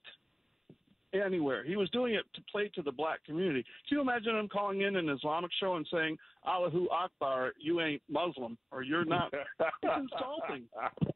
anywhere. He was doing it to play to the black community. Can you imagine him calling in an Islamic show and saying, Allahu Akbar, you ain't Muslim or you're not? It's insulting.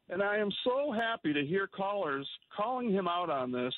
And I am so happy to hear callers calling him out on this.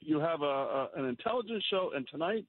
You have a, a an intelligent show, and tonight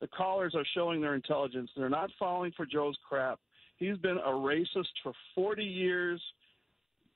the callers are showing their intelligence. They're not falling for Joe's crap. He's been a racist for 40 years.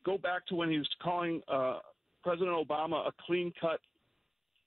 Go back to when he was calling uh, President Obama a clean cut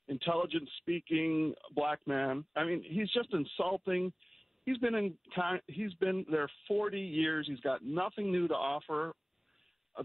intelligent speaking black man. I mean, he's just insulting. He's been in he's been there 40 years. He's got nothing new to offer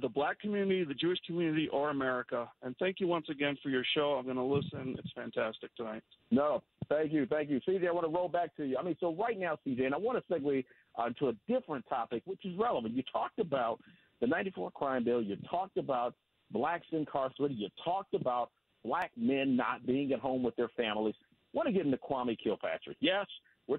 the black community, the Jewish community, or America. And thank you once again for your show. I'm going to listen. It's fantastic tonight. No, thank you, thank you, CJ. I want to roll back to you. I mean, so right now, CJ, and I want to segue uh, to a different topic, which is relevant. You talked about the '94 crime bill. You talked about blacks incarcerated. You talked about black men not being at home with their families. I want to get into Kwame Kilpatrick. Yes, we're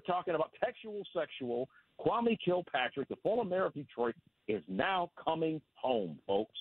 talking about textual sexual. Kwame Kilpatrick, the former mayor of Detroit, is now coming home, folks.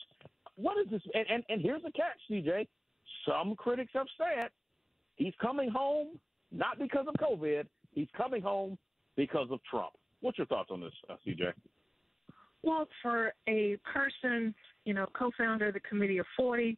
What is this? And, and, and here's the catch, CJ. Some critics have said he's coming home not because of COVID. He's coming home because of Trump. What's your thoughts on this, uh, CJ? Well, for a person, you know, co-founder of the Committee of 40,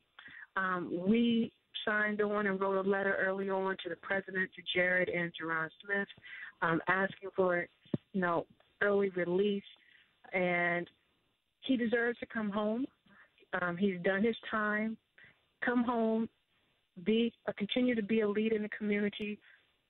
um, we signed on and wrote a letter early on to the president, to Jared and Ja'Ron Smith, um, asking for, you know, early release. And he deserves to come home. Um, he's done his time. Come home, be uh, continue to be a leader in the community,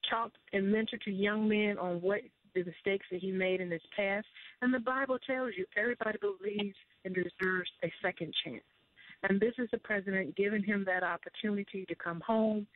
talk and mentor to young men on what the mistakes that he made in his past. And the Bible tells you everybody believes and deserves a second chance. And this is the president giving him that opportunity to come home,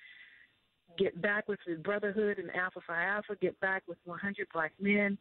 get back with his brotherhood and Alpha Phi Alpha, get back with 100 black men,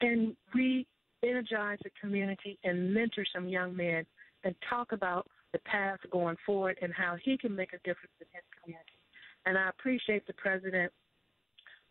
and re energize the community and mentor some young men and talk about the path going forward and how he can make a difference in his community. And I appreciate the president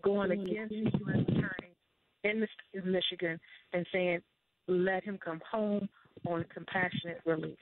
going against the U.S. attorney in, the, in Michigan and saying, let him come home on compassionate release.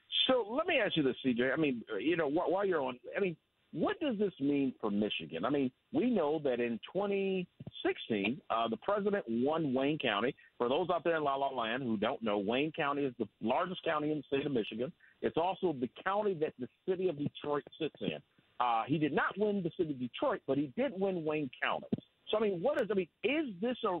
So let me ask you this, CJ. I mean, you know, while you're on, I mean, what does this mean for Michigan? I mean, we know that in 2016, uh, the president won Wayne County. For those out there in La La Land who don't know, Wayne County is the largest county in the state of Michigan. It's also the county that the city of Detroit sits in. Uh, he did not win the city of Detroit, but he did win Wayne County. So I mean, what is? I mean, is this a?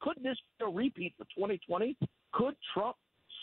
Could this be a repeat for 2020? Could Trump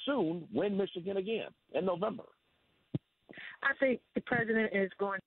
soon win Michigan again in November? I think the president is going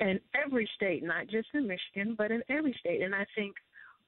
in every state, not just in Michigan, but in every state. And I think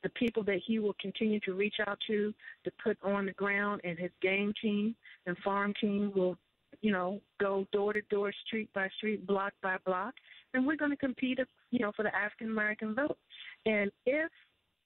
the people that he will continue to reach out to to put on the ground and his game team and farm team will, you know, go door to door, street by street, block by block, and we're going to compete, you know, for the African American vote. And if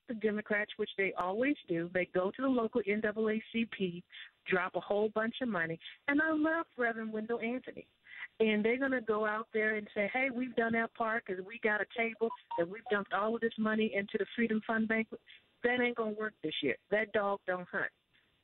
the Democrats, which they always do, they go to the local NAACP, drop a whole bunch of money, and I love Reverend Wendell Anthony and they're going to go out there and say, "Hey, we've done our part because we got a table and we've dumped all of this money into the Freedom Fund banquet." That ain't going to work this year. That dog don't hunt.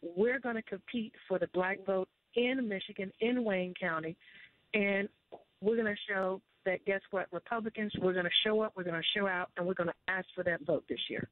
We're going to compete for the black vote in Michigan, in Wayne County, and we're going to show that guess what, Republicans, we're going to show up, we're going to show out, and we're going to ask for that vote this year.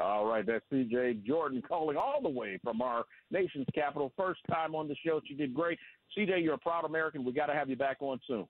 All right, that's CJ Jordan calling all the way from our nation's capital. First time on the show. She did great. CJ, you're a proud American. We got to have you back on soon.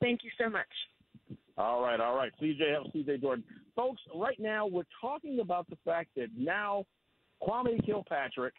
Thank you so much. All right, all right. CJ, CJ Jordan. Folks, right now we're talking about the fact that now Kwame Kilpatrick,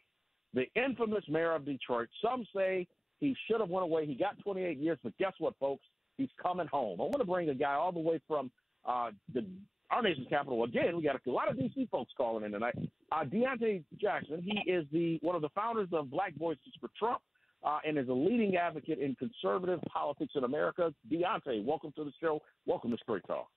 the infamous mayor of Detroit, some say he should have went away. He got 28 years, but guess what, folks? He's coming home. I want to bring a guy all the way from uh, the our nation's capital again. We got a lot of DC folks calling in tonight. Uh, Deontay Jackson, he is the one of the founders of Black Voices for Trump, uh, and is a leading advocate in conservative politics in America. Deontay, welcome to the show. Welcome to Straight Talk.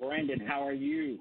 Brandon, how are you?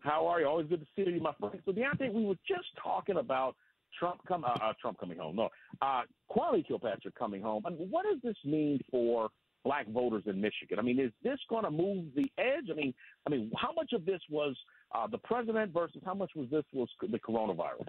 How are you? Always good to see you, my friend. So Deontay, we were just talking about Trump come uh, uh, Trump coming home. No, uh, Kwame Kilpatrick coming home. I mean, what does this mean for black voters in Michigan. I mean, is this going to move the edge? I mean, I mean, how much of this was uh, the president versus how much was this was the coronavirus?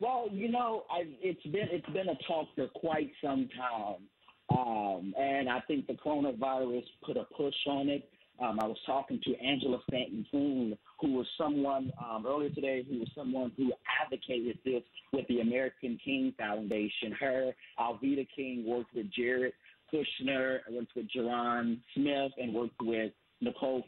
Well, you know, I, it's been it's been a talk for quite some time, um, and I think the coronavirus put a push on it. Um, I was talking to Angela Stanton King, who was someone um, earlier today, who was someone who advocated this with the American King Foundation. Her, Alveda King, worked with Jared Kushner, worked with Ja'Ron Smith, and worked with Nicole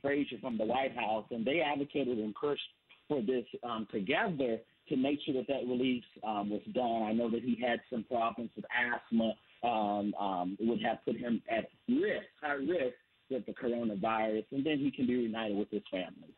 Frazier from the White House, and they advocated and pushed for this um, together to make sure that that release um, was done. I know that he had some problems with asthma, um, um, would have put him at risk, high risk with the coronavirus, and then he can be reunited with his family.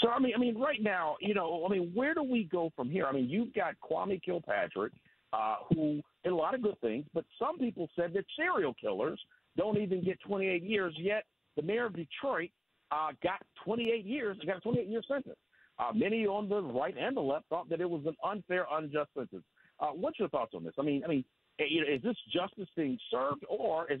So I mean, I mean, right now, you know, I mean, where do we go from here? I mean, you've got Kwame Kilpatrick, uh, who did a lot of good things, but some people said that serial killers don't even get 28 years. Yet the mayor of Detroit uh, got 28 years, got a 28 year sentence. Uh, many on the right and the left thought that it was an unfair, unjust sentence. Uh, what's your thoughts on this? I mean, I mean, eh, is this justice being served or is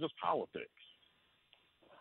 this politics?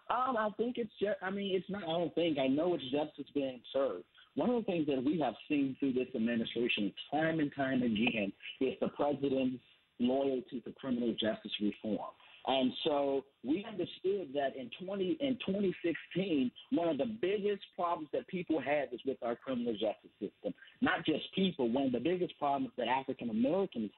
Um, I think it's just. I mean, it's not. I don't think. I know it's justice being served. One of the things that we have seen through this administration, time and time again, is the president's loyalty to criminal justice reform. And so we understood that in 20 in 2016, one of the biggest problems that people had was with our criminal justice system. Not just people. One of the biggest problems that African Americans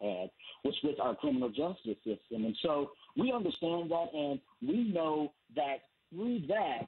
had was with our criminal justice system. And so we understand that, and we know that through that,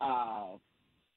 uh,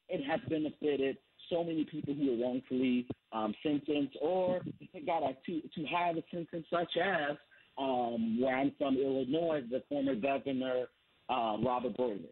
it has benefited so many people who were wrongfully um, sentenced or got a too too high of a sentence, such as um, where I'm from, Illinois, the former governor uh, Robert Burdage.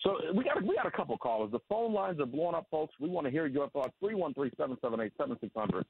So we got we got a couple callers. The phone lines are blowing up, folks. We want to hear your thoughts. 313-778-7600.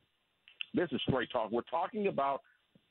This is Straight Talk. We're talking about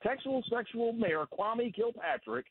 Texas sexual mayor Kwame Kilpatrick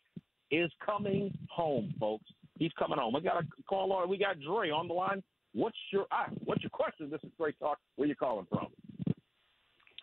is coming home, folks. He's coming home. We got a caller. We got Dre on the line. What's your what's your question? This is Straight Talk. Where you calling from?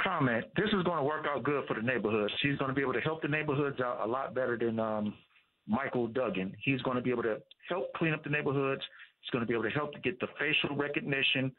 comment. This is going to work out good for the neighborhood. She's going to be able to help the neighborhoods out a lot better than um, Michael Duggan. He's going to be able to help clean up the neighborhoods. He's going to be able to help to get the facial recognition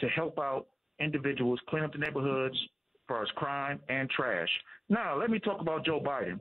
to help out individuals clean up the neighborhoods as far as crime and trash. Now, let me talk about Joe Biden.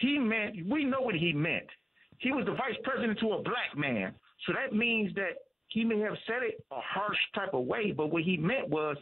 He meant, we know what he meant. He was the vice president to a black man. So that means that he may have said it a harsh type of way, but what he meant was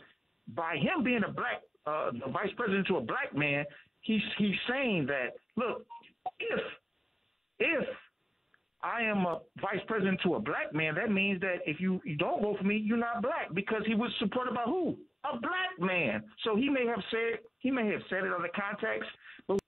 by him being a black uh, the vice president to a black man, he's he's saying that look, if if I am a vice president to a black man, that means that if you, you don't vote for me, you're not black because he was supported by who? A black man. So he may have said he may have said it on the context. But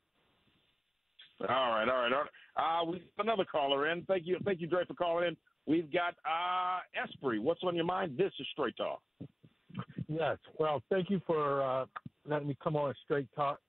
all right, all right, all right. Uh, we another caller in. Thank you, thank you, Dre, for calling in. We've got uh, Esprit. What's on your mind? This is Straight Talk. Yes. Well, thank you for uh, letting me come on Straight Talk.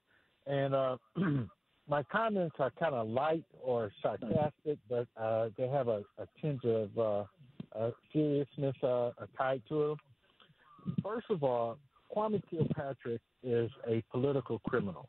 And uh, my comments are kind of light or sarcastic, but uh, they have a, a tinge of uh, seriousness uh, tied to them. First of all, Kwame Kilpatrick is a political criminal.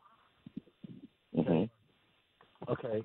Mm-hmm. Okay,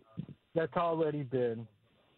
that's already been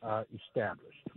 uh, established.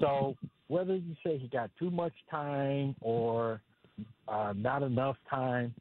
So whether you say he got too much time or uh, not enough time,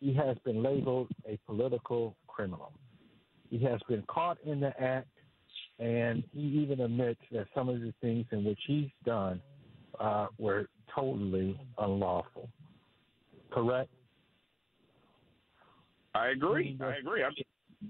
he has been labeled a political criminal. He has been caught in the act, and he even admits that some of the things in which he's done uh, were totally unlawful. Correct? I agree. I agree. I'm,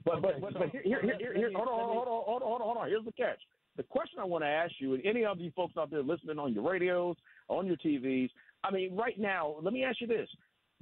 but but but, but here, here, here, here, hold on, hold on, hold on, hold on, hold on. Here's the catch. The question I want to ask you, and any of you folks out there listening on your radios, on your TVs, I mean, right now, let me ask you this: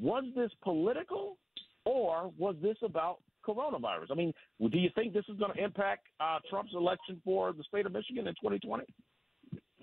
Was this political, or was this about coronavirus? I mean, do you think this is going to impact uh, Trump's election for the state of Michigan in 2020?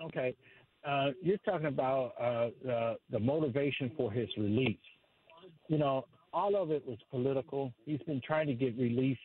Okay, uh, you're talking about uh, the, the motivation for his release. You know, all of it was political. He's been trying to get released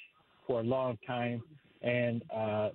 for a long time, and uh,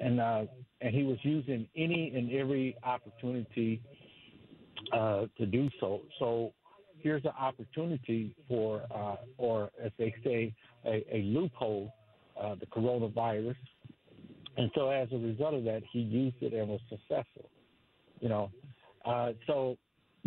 and uh, and he was using any and every opportunity uh, to do so. So here's an opportunity for, uh, or as they say, a, a loophole, uh, the coronavirus. And so as a result of that, he used it and was successful. You know, uh, so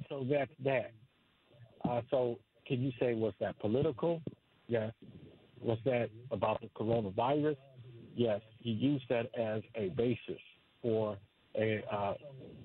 so that's that. Uh, so can you say was that political? Yes. Was that about the coronavirus? Yes. He used that as a basis for a uh,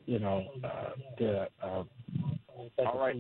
you know uh, the. Uh, all right,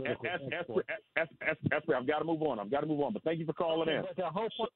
Esprit, I've got to move on. I've got to move on. But thank you for calling okay, in. But the whole point,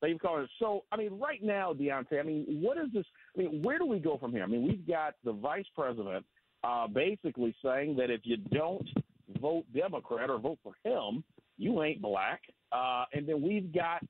Thank you for calling. So, I mean, right now, Deontay, I mean, what is this? I mean, where do we go from here? I mean, we've got the vice president uh, basically saying that if you don't vote Democrat or vote for him, you ain't black. Uh, and then we've got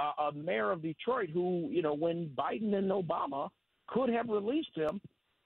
a mayor of Detroit who, you know, when Biden and Obama could have released him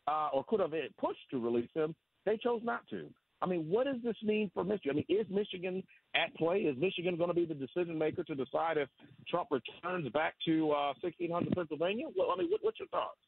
uh, or could have pushed to release him, they chose not to. I mean, what does this mean for Michigan? I mean, is Michigan at play? Is Michigan going to be the decision maker to decide if Trump returns back to uh, 1600 Pennsylvania? Well, I mean, what, what's your thoughts?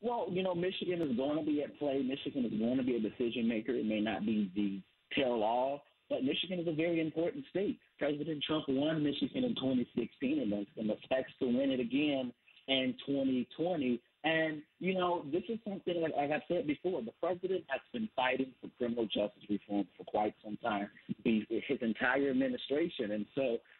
Well, you know, Michigan is going to be at play. Michigan is going to be a decision maker. It may not be the tell all, but Michigan is a very important state. President Trump won Michigan in 2016 and, and expects to win it again in 2020 And, you know, this is something, like, like I said before, the president has been fighting for criminal justice reform for quite some time, his entire administration. And so,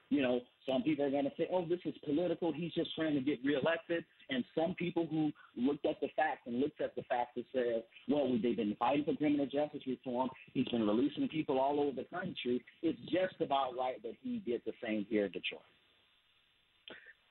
you know, some people are going to say, oh, this is political. He's just trying to get reelected. And some people who looked at the facts and looked at the facts and said, well, they've been fighting for criminal justice reform. He's been releasing people all over the country. It's just about right that he did the same here in Detroit.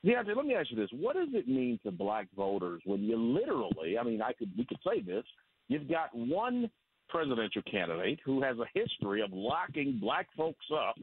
DeAndre, let me ask you this: What does it mean to black voters when you literally? I mean, I could we could say this. You've got one presidential candidate who has a history of locking black folks up,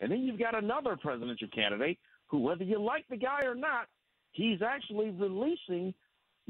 and then you've got another presidential candidate who, whether you like the guy or not, he's actually releasing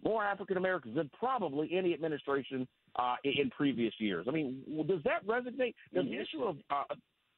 more African Americans than probably any administration uh, in previous years. I mean, does that resonate? Does the issue of uh,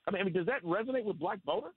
I mean, I mean, does that resonate with black voters?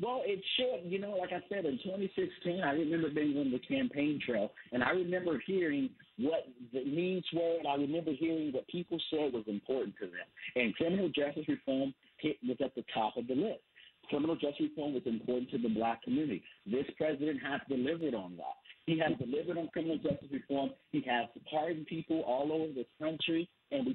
Well, it should. You know, like I said, in 2016, I remember being on the campaign trail, and I remember hearing what the needs were, and I remember hearing what people said was important to them. And criminal justice reform hit, was at the top of the list. Criminal justice reform was important to the black community. This president has delivered on that. He has delivered on criminal justice reform. He has pardoned people all over the country, and we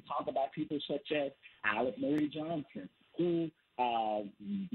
talk about people such as Alice Marie Johnson, who uh,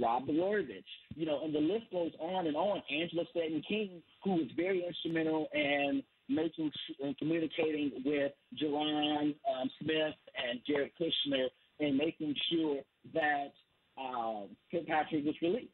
Rod Blagojevich, you know, and the list goes on and on. Angela Stanton King, who was very instrumental in making and communicating with Ja'Ron um, Smith and Jared Kushner and making sure that uh, Kirkpatrick was released.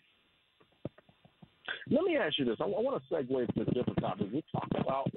Let me ask you this. I, I want to segue into a different topic. We talk about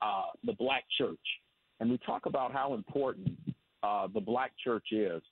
uh, the black church, and we talk about how important uh, the black church is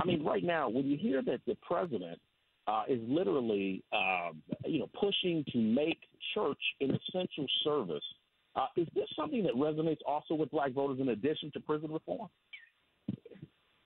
I mean, right now, when you hear that the president uh, is literally, uh, you know, pushing to make church an essential service, uh, is this something that resonates also with black voters in addition to prison reform?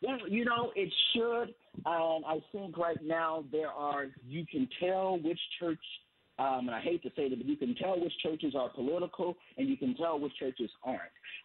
Well, you know, it should. Um, I think right now there are, you can tell which church, um, and I hate to say that, but you can tell which churches are political and you can tell which churches aren't.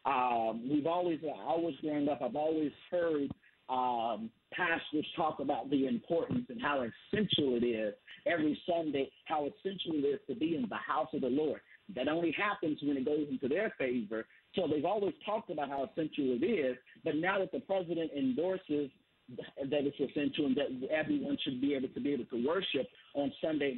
Um, we've always, I was growing up, I've always heard um, pastors talk about the importance and how essential it is every Sunday, how essential it is to be in the house of the Lord. That only happens when it goes into their favor. So they've always talked about how essential it is, but now that the president endorses that it's essential and that everyone should be able to be able to worship on Sunday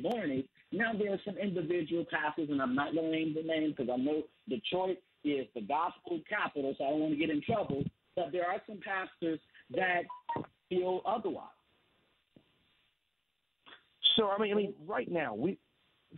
morning. Now there are some individual pastors, and I'm not going to name the name because I know Detroit is the gospel capital, so I don't want to get in trouble. But there are some pastors that feel otherwise. So I mean, I mean, right now we.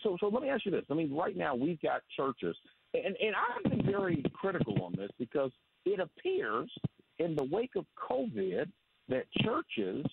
So so let me ask you this. I mean, right now we've got churches, and and I've been very critical on this because it appears in the wake of COVID that churches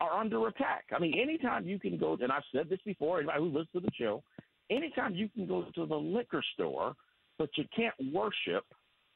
are under attack. I mean, anytime you can go, and I've said this before, anybody who listens to the show, anytime you can go to the liquor store, but you can't worship,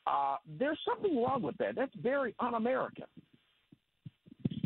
uh, there's something wrong with that. That's very un-American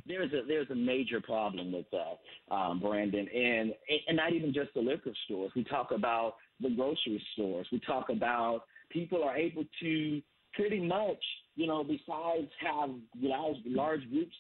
there's a there's a major problem with that, um, Brandon, and and not even just the liquor stores. We talk about the grocery stores. We talk about people are able to pretty much, you know, besides have large large groups,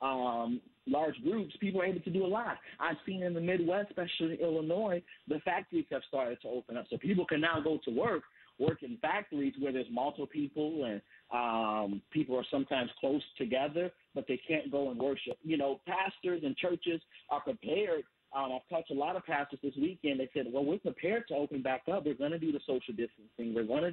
um, large groups, people are able to do a lot. I've seen in the Midwest, especially in Illinois, the factories have started to open up, so people can now go to work work in factories where there's multiple people and um, people are sometimes close together, but they can't go and worship. You know, pastors and churches are prepared. Um, I've talked to a lot of pastors this weekend. They said, well, we're prepared to open back up. We're going to do the social distancing. We're going to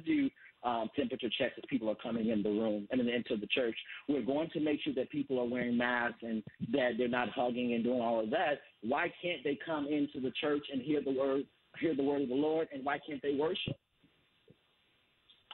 do um, temperature checks as people are coming in the room and into the church. We're going to make sure that people are wearing masks and that they're not hugging and doing all of that. Why can't they come into the church and hear the word, hear the word of the Lord, and why can't they worship?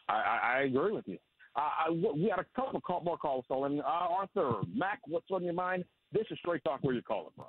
I, I agree with you. I, we had a couple more calls, Stolen. Uh, Arthur, Mac, what's on your mind? This is Straight Talk. Where you calling from?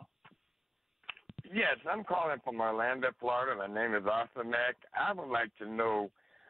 Yes, I'm calling from Orlando, Florida. My name is Arthur Mack. I would like to know,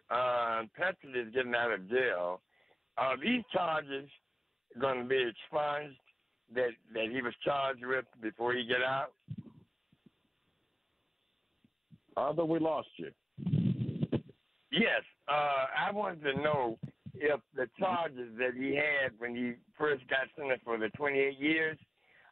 uh, Patrick is getting out of jail. Are these charges going to be expunged that that he was charged with before he get out? Arthur, we lost you. Yes, uh, I wanted to know if the charges that he had when he first got sentenced for the 28 years,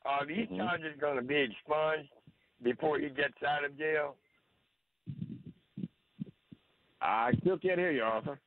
are these mm-hmm. charges going to be expunged before he gets out of jail? I still can't hear you, Arthur.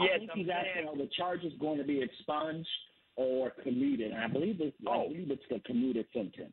I think he's asking are the charges going to be expunged or commuted? And I believe it's I believe it's a commuted sentence.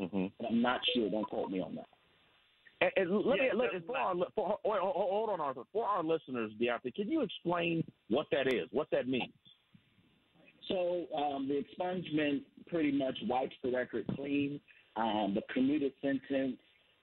Mm-hmm. But I'm not sure. Don't quote me on that. And, and let Yeah, me it let, for our, for, hold, hold on, Arthur. For our listeners, Deontay, can you explain what that is? What that means? So um, the expungement pretty much wipes the record clean. Um, the commuted sentence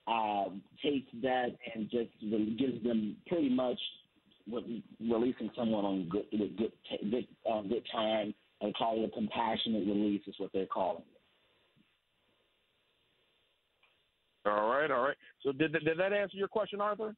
um, takes that and just gives them pretty much re- releasing someone on good with good t- good, uh, good time and call it a compassionate release is what they're calling it. All right, all right. So did did that answer your question, Arthur?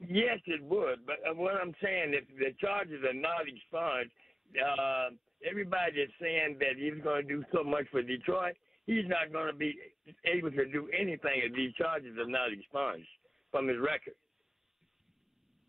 Yes, it would. But uh, what I'm saying, if the charges are not expunged, uh, everybody is saying that he's going to do so much for Detroit. He's not going to be able to do anything if these charges are not expunged from his record.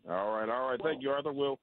All right, all right. Thank you, Arthur. Will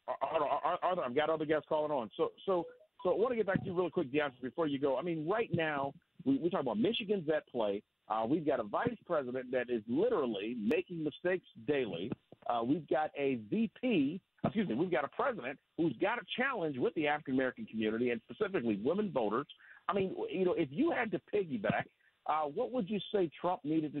Arthur, Arthur, Arthur, I've got other guests calling on. So, so, so I want to get back to you really quick, Deontay, before you go. I mean, right now we we talk about Michigan's at play. Uh, we've got a vice president that is literally making mistakes daily. Uh, we've got a VP, excuse me, we've got a president who's got a challenge with the African American community and specifically women voters. I mean, you know, if you had to piggyback, uh, what would you say Trump needed to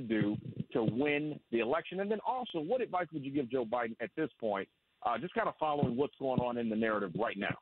do to win the election? And then also, what advice would you give Joe Biden at this point, uh, just kind of following what's going on in the narrative right now?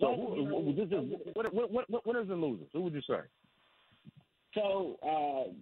So, who, who, this is, what, what, what, winners and losers? Who would you say? So uh,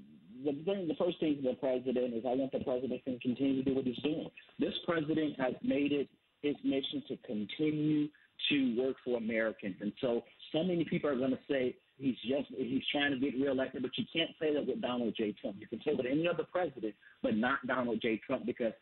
the thing, the first thing for the president is I want the president to continue to do what he's doing. This president has made it his mission to continue to work for Americans, and so so many people are going to say he's just he's trying to get reelected, but you can't say that with Donald J. Trump. You can say with any other president, but not Donald J. Trump because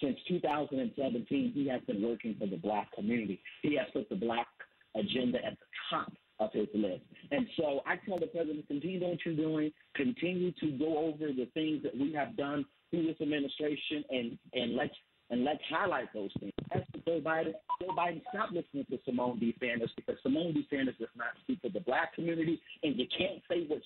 since 2017 he has been working for the black community. He has put the black agenda at the top of his list. And so I tell the president, continue doing what you're doing, continue to go over the things that we have done through this administration and, and let's and let's highlight those things. For Joe Biden, Joe Biden, stop listening to Symone B. Sanders because Symone B. Sanders does not speak for the black community, and you can't say what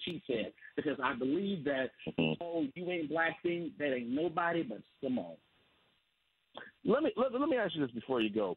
she said because I believe that, oh, you ain't black thing, that ain't nobody but Symone. Let me let, let me ask you this before you go.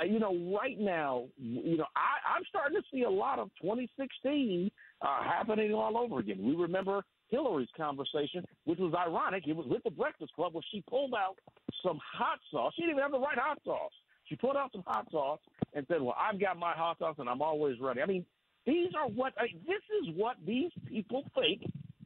Uh, you know, right now, you know, I, I'm starting to see a lot of 2016 uh, happening all over again. We remember Hillary's conversation, which was ironic. It was with the Breakfast Club where she pulled out some hot sauce. She didn't even have the right hot sauce. She pulled out some hot sauce and said, "Well, I've got my hot sauce and I'm always ready." I mean, these are what I, this is what these people think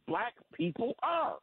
black people are.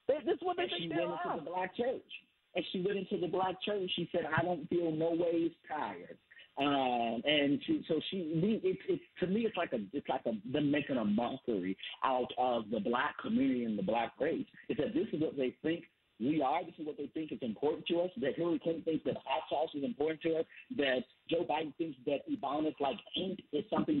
They, this is what they and think she they went are. into the black church. And she went into the black church. She said, "I don't feel no ways tired." Um, and she, so she, it, to me, it's like a, it's like a, them making a mockery out of the black community and the black race. It's that this is what they think we are. This is what they think is important to us. That Hillary Clinton thinks that hot sauce is important to us. That Joe Biden thinks that Ebonics like ink is something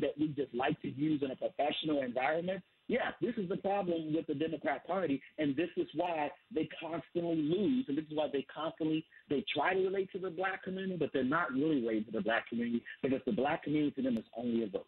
that we just like to use in a professional environment. Yeah, this is the problem with the Democrat Party, and this is why they constantly lose, and this is why they constantly they try to relate to the black community, but they're not really relating to the black community because the black community to them is only a vote.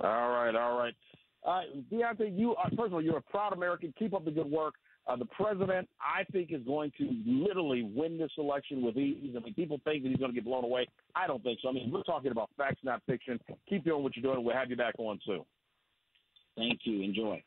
All right, all right. Uh, Deontay, you are, first of all, you're a proud American. Keep up the good work. Uh, the president, I think, is going to literally win this election with ease. I mean, people think that he's going to get blown away. I don't think so. I mean, we're talking about facts, not fiction. Keep doing what you're doing. We'll have you back on soon. Thank you. Enjoy.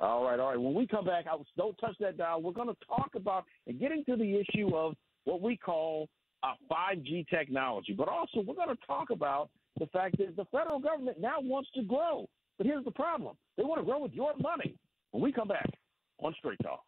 All right, all right. When we come back, I, don't touch that dial. We're going to talk about and getting to the issue of what we call uh, 5G technology, but also we're going to talk about the fact that the federal government now wants to grow. But here's the problem: they want to grow with your money. When we come back on Straight Talk.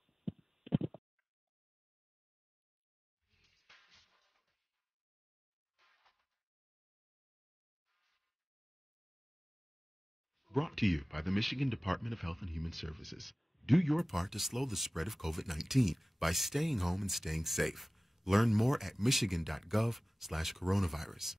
Brought to you by the Michigan Department of Health and Human Services. Do your part to slow the spread of COVID-19 by staying home and staying safe. Learn more at michigan.gov slash coronavirus.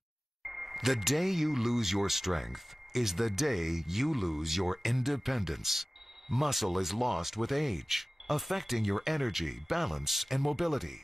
The day you lose your strength is the day you lose your independence. Muscle is lost with age, affecting your energy, balance, and mobility.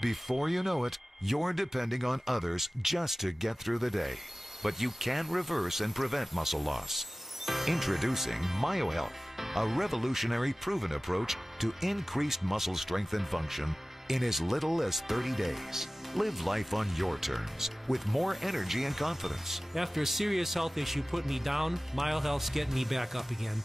Before you know it, you're depending on others just to get through the day. But you can reverse and prevent muscle loss. Introducing MyoHealth, a revolutionary proven approach to increased muscle strength and function in as little as 30 days. Live life on your terms with more energy and confidence. After a serious health issue put me down, MyoHealth's getting me back up again.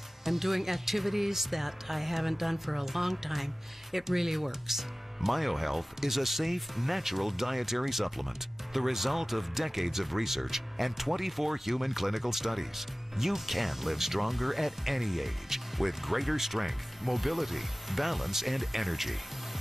I'm doing activities that I haven't done for a long time. It really works. MyoHealth is a safe, natural dietary supplement, the result of decades of research and 24 human clinical studies. You can live stronger at any age with greater strength, mobility, balance, and energy.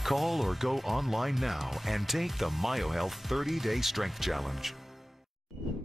Call or go online now and take the MyoHealth 30 Day Strength Challenge.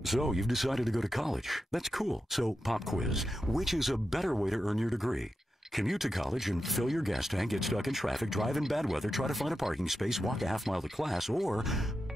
So you've decided to go to college. That's cool. So, pop quiz. Which is a better way to earn your degree? Commute to college and fill your gas tank, get stuck in traffic, drive in bad weather, try to find a parking space, walk a half mile to class, or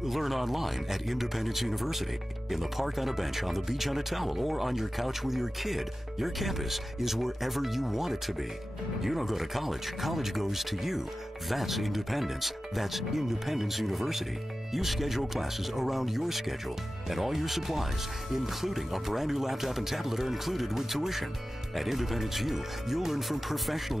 learn online at Independence University. In the park on a bench, on the beach on a towel, or on your couch with your kid, your campus is wherever you want it to be. You don't go to college, college goes to you. That's independence. That's Independence University. You schedule classes around your schedule, and all your supplies, including a brand new laptop and tablet, are included with tuition. At Independence U, you'll learn from professional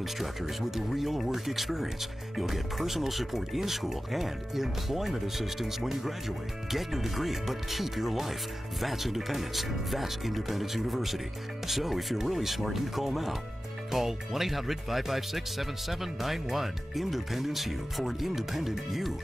instructors with real work experience. You'll get personal support in school and employment assistance when you graduate. Get your degree, but keep your life. That's independence. That's Independence University. So if you're really smart, you call now. Call 1 800 556 7791. Independence U for an independent you.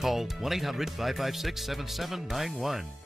Call 1 800 556 7791.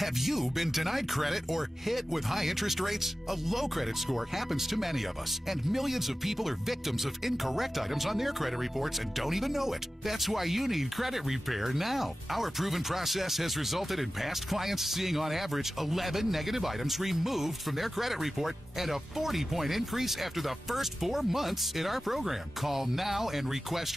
Have you been denied credit or hit with high interest rates? A low credit score happens to many of us, and millions of people are victims of incorrect items on their credit reports and don't even know it. That's why you need credit repair now. Our proven process has resulted in past clients seeing on average 11 negative items removed from their credit report and a 40 point increase after the first four months in our program. Call now and request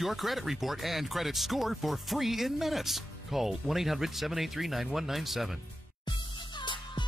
your credit report and credit score for free in minutes. Call 1 800 783 9197.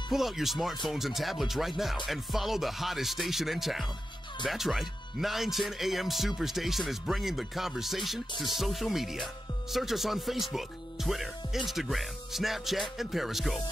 Pull out your smartphones and tablets right now and follow the hottest station in town. That's right. 910 AM Superstation is bringing the conversation to social media. Search us on Facebook, Twitter, Instagram, Snapchat, and Periscope.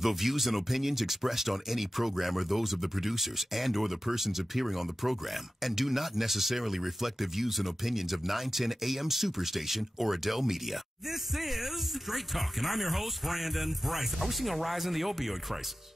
The views and opinions expressed on any program are those of the producers and or the persons appearing on the program and do not necessarily reflect the views and opinions of 910 AM Superstation or Adell Media. This is Straight Talk, and I'm your host, Brandon Brice. Are we seeing a rise in the opioid crisis?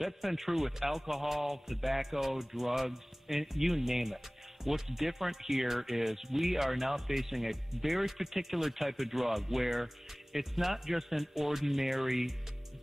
That's been true with alcohol, tobacco, drugs, and you name it. What's different here is we are now facing a very particular type of drug where it's not just an ordinary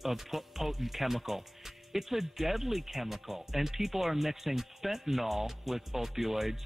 po- potent chemical. It's a deadly chemical, and people are mixing fentanyl with opioids,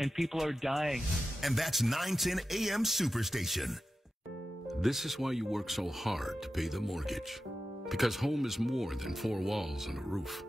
and people are dying. And that's 910 AM Superstation. This is why you work so hard to pay the mortgage. Because home is more than four walls and a roof.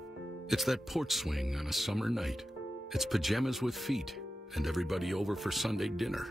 It's that porch swing on a summer night. It's pajamas with feet and everybody over for Sunday dinner.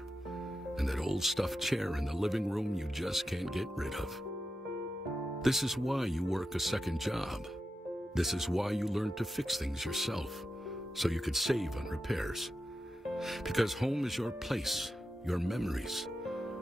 And that old stuffed chair in the living room you just can't get rid of. This is why you work a second job. This is why you learn to fix things yourself, so you could save on repairs. Because home is your place, your memories,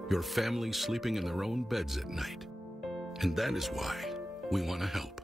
your family sleeping in their own beds at night. And that is why we want to help.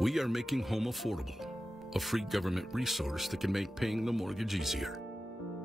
We are making home affordable, a free government resource that can make paying the mortgage easier.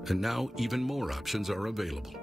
And now even more options are available.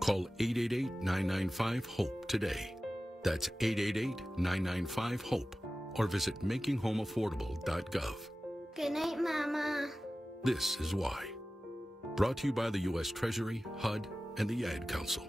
Call 888-995-HOPE today. That's 888-995-HOPE or visit makinghomeaffordable.gov. Good night, Mama. This is why. Brought to you by the U.S. Treasury, HUD, and the Ad Council.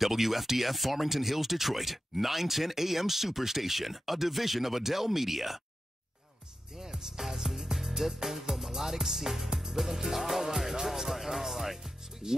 WFDF Farmington Hills, Detroit. 910 AM Superstation, a division of Adell Media. Dance as we dip in the melodic sea. Rhythm keeps All flowing, right, it drips all right, to all MC. right.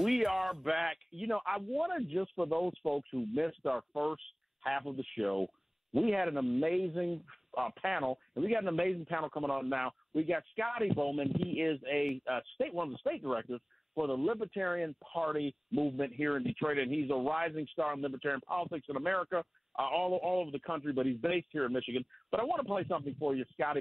We are back. You know, I want to just for those folks who missed our first half of the show, we had an amazing uh, panel, and we got an amazing panel coming on now. We got Scotty Boman. He is a uh, state one of the state directors for the Libertarian Party movement here in Detroit, and he's a rising star in libertarian politics in America, uh, all all over the country. But he's based here in Michigan. But I want to play something for you, Scotty.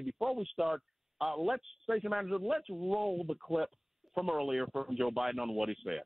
Before we start, uh, let's station manager, let's roll the clip from earlier from Joe Biden on what he said.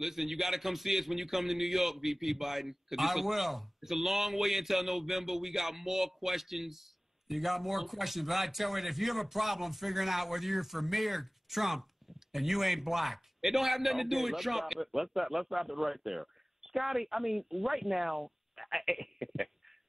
Listen, you got to come see us when you come to New York, VP Biden. 'cause it's I a- will. It's a long way until November. We got more questions. You got more questions, but I tell you, if you have a problem figuring out whether you're for me or Trump, and you ain't black. It don't have nothing to do with let's Trump. Stop. Let's stop, let's stop it right there, Scotty. I mean, right now,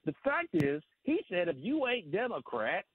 the fact is, he said if you ain't Democrat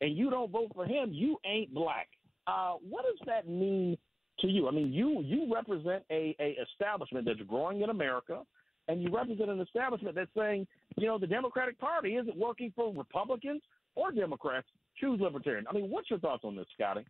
and you don't vote for him, you ain't black. Uh, what does that mean to you? I mean, you you represent a, a establishment that's growing in America, and you represent an establishment that's saying, you know, the Democratic Party isn't working for Republicans or Democrats. Choose Libertarian. I mean, what's your thoughts on this, Scotty?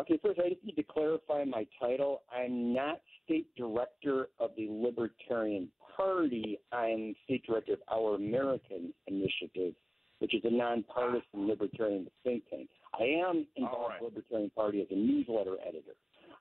Okay, first, I just need to clarify my title. I'm not state director of the Libertarian Party. I'm state director of Our America Initiative, which is a nonpartisan libertarian think tank. I am involved in the Libertarian Party as a newsletter editor.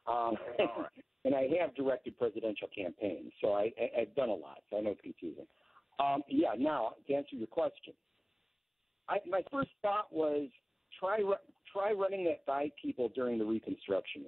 Um, and I have directed presidential campaigns, so I, I, I've done a lot, so I know it's confusing. Um, yeah, now, to answer your question, I, my first thought was try try running that by people during the Reconstruction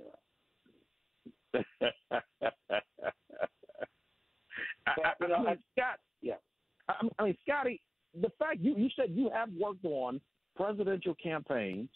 era. I, I, you know, I mean, Scott, yeah. I, I mean, Scotty, the fact you, you said you have worked on presidential campaigns.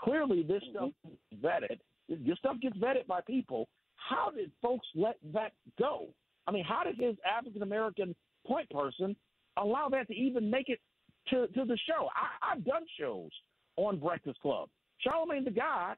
Clearly, this stuff is vetted. Your stuff gets vetted by people. How did folks let that go? I mean, how did his African American point person allow that to even make it to, to the show? I, I've done shows on Breakfast Club. Charlemagne the God,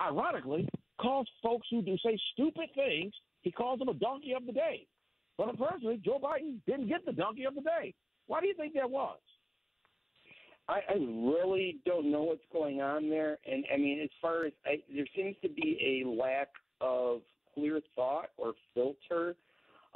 ironically, calls folks who do say stupid things, he calls them a donkey of the day. But unfortunately, Joe Biden didn't get the donkey of the day. Why do you think that was? I, I really don't know what's going on there, and I mean, as far as I, there seems to be a lack of clear thought or filter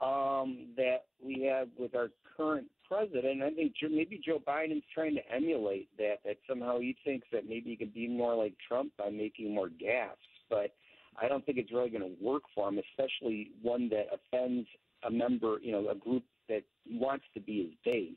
um, that we have with our current president. I think maybe Joe Biden's trying to emulate that. That somehow he thinks that maybe he can be more like Trump by making more gaffes, but I don't think it's really going to work for him, especially one that offends a member, you know, a group that wants to be his base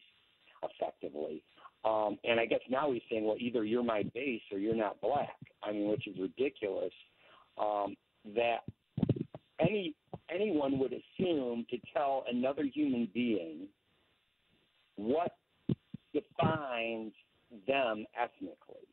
effectively. Um, and I guess now he's saying, well, either you're my base or you're not black. I mean, which is ridiculous. Um, that any anyone would assume to tell another human being what defines them ethnically,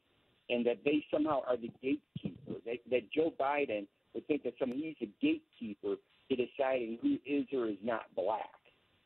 and that they somehow are the gatekeeper. That, that Joe Biden would think that somehow he's a gatekeeper to deciding who is or is not black,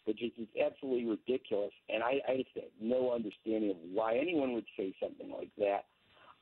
which is just absolutely ridiculous. And I, I just have no understanding of why anyone would say something like that,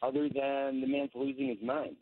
other than the man's losing his mind.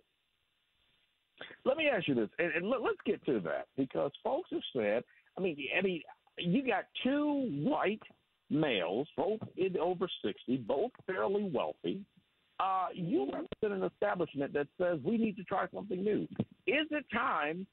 Let me ask you this, and, and let, let's get to that because folks have said. I mean, I mean, you got two white males, both in over sixty, both fairly wealthy. Uh, you represent an establishment that says we need to try something new. Is it time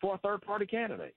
for a third-party candidate?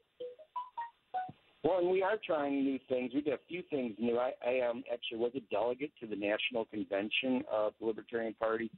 Well, and we are trying new things. We did a few things new. I, I um, actually was a delegate to the national convention of the Libertarian Party,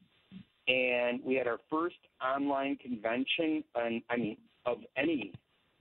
and we had our first online convention. On, I mean, of any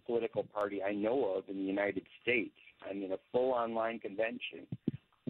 political party I know of in the United States. I mean, a full online convention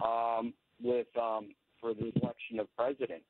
um, with um, for the election of president.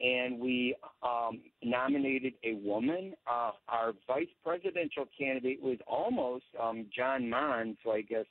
And we um, nominated a woman. Uh, our vice presidential candidate was almost um, John Monds, so I guess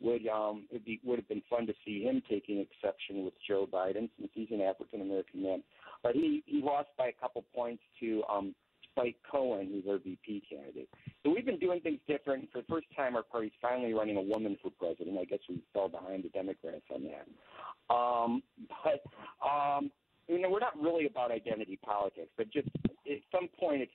would um, it be would have been fun to see him taking exception with Joe Biden since he's an African American man. But he he lost by a couple points to um, Spike Cohen, who's our VP candidate. So we've been doing things different. For the first time, our party's finally running a woman for president. I guess we fell behind the Democrats on that. Um, but um, you know, we're not really about identity politics, but just at some point, it's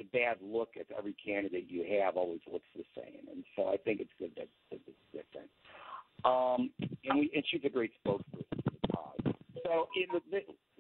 a bad look if every candidate you have always looks the same. And so I think it's good that, that it's different. Um, and we and she's a great spokesperson for the cause. So in the,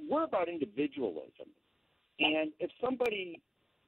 we're about individualism, and if somebody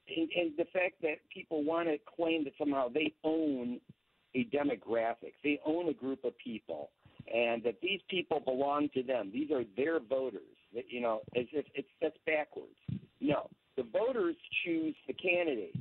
and, and the fact that people want to claim that somehow they own a demographic, they own a group of people, and that these people belong to them. These are their voters. That you know, as if it's that's backwards. No, the voters choose the candidates.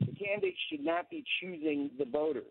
The candidates should not be choosing the voters.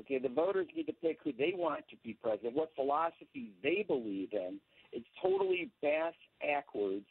Okay, the voters need to pick who they want to be president, what philosophy they believe in. It's totally bass backwards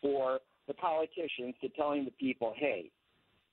for the politicians to telling the people, hey,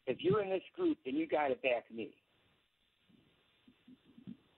if you're in this group, then you got to back me.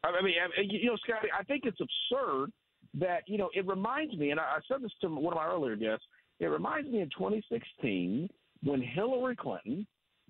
I mean, I- you know, Scotty, I think it's absurd that you know it reminds me, and I I said this to one of my earlier guests. It reminds me in 2016 when Hillary Clinton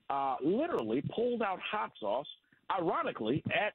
uh, literally pulled out hot sauce, ironically at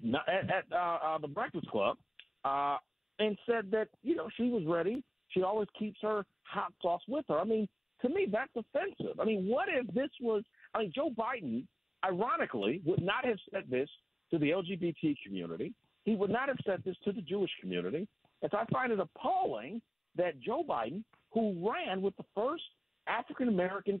at, at uh, uh, the Breakfast Club, uh, and said that you know she was ready. She always keeps her hot sauce with her. I mean, to me, that's offensive. I mean, what if this was? I mean, Joe Biden, ironically, would not have said this to the LGBT community. He would not have said this to the Jewish community. And so I find it appalling that Joe Biden, who ran with the first African American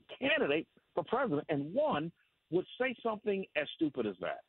candidate for president and won, would say something as stupid as that.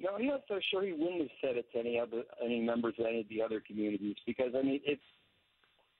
No, I'm not so sure he wouldn't have said it to any other any members of any of the other communities because I mean it's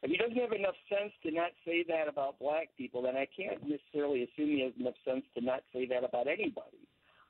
if he doesn't have enough sense to not say that about black people, then I can't necessarily assume he has enough sense to not say that about anybody.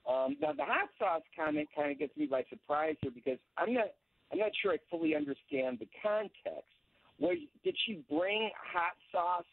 Um, now the hot sauce comment kind of gets me by surprise here because I'm not I'm not sure I fully understand the context. Was did she bring hot sauce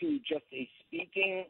to just a speaking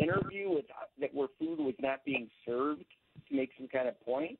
interview with that where food was not being served to make some kind of point?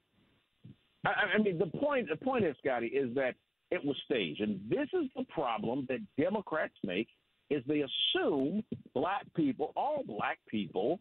I, I mean, the point the point is, Scotty, is that it was staged, and this is the problem that Democrats make: is they assume black people, all black people,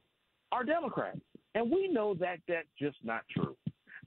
are Democrats, and we know that that's just not true.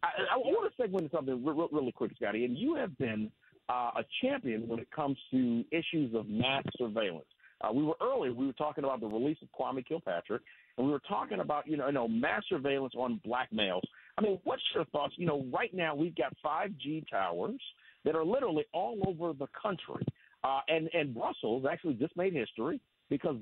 I, I want to segue into something re- really quick, Scotty, and you have been uh, a champion when it comes to issues of mass surveillance. Uh, we were earlier, we were talking about the release of Kwame Kilpatrick, and we were talking about, you know, you know, mass surveillance on black males. I mean, what's your thoughts? You know, right now we've got 5G towers that are literally all over the country. Uh, and, and Brussels actually just made history because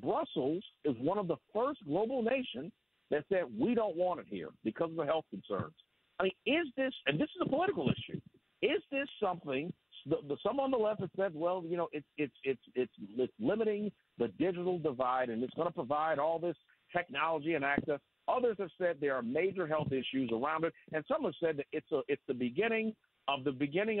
Brussels is one of the first global nations that said we don't want it here because of the health concerns. I mean, is this, and this is a political issue, is this something the, the, some on the left have said, well, you know, it's it's it's it's it's limiting the digital divide, and it's going to provide all this technology and access. Others have said there are major health issues around it, and some have said that it's a it's the beginning of the beginning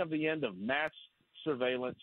of the end of mass surveillance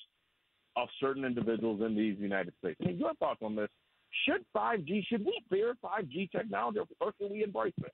of certain individuals in these United States. I mean, your thoughts on this? Should 5G should we fear 5G technology, or should we embrace it?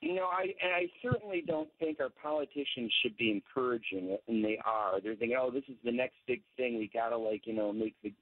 You know, I and I certainly don't think our politicians should be encouraging it, and they are. They're thinking, "Oh, this is the next big thing. We gotta like, you know, make the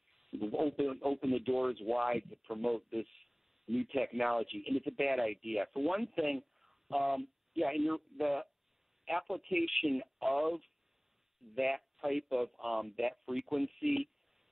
open open the doors wide to promote this new technology." And it's a bad idea. For one thing, um, yeah, and your, the application of that type of um, that frequency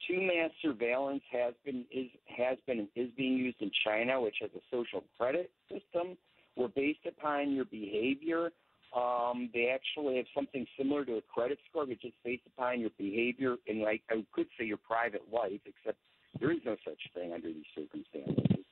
to mass surveillance has been is has been is being used in China, which has a social credit system where based upon your behavior, um, they actually have something similar to a credit score, but just based upon your behavior and like I could say your private life, except there is no such thing under these circumstances.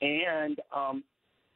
And um,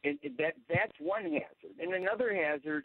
and and that that's one hazard. And another hazard,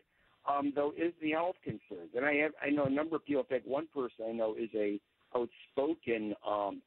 um, though, is the health concerns. And I have I know a number of people. In fact, one person I know is a outspoken um,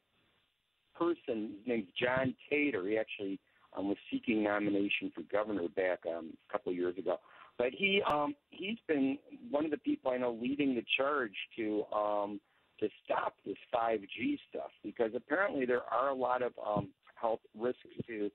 person. His name's John Tatar. He actually um, was seeking nomination for governor back um, a couple of years ago. But he um, he's been one of the people I know leading the charge to um, to stop this 5G stuff because apparently there are a lot of um, health risks to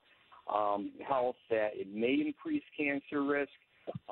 um, health that it may increase cancer risk.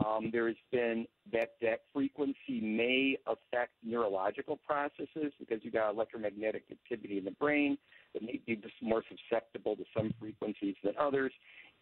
Um, there's been that that frequency may affect neurological processes because you've got electromagnetic activity in the brain that may be just more susceptible to some frequencies than others.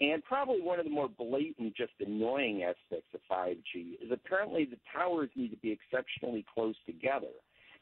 And probably one of the more blatant, just annoying aspects of 5G is apparently the towers need to be exceptionally close together.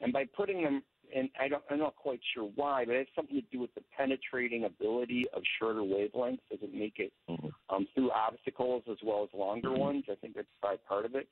And by putting them, and I don't, I'm not quite sure why, but it has something to do with the penetrating ability of shorter wavelengths. Does it make it um, through obstacles as well as longer ones? I think that's probably part of it.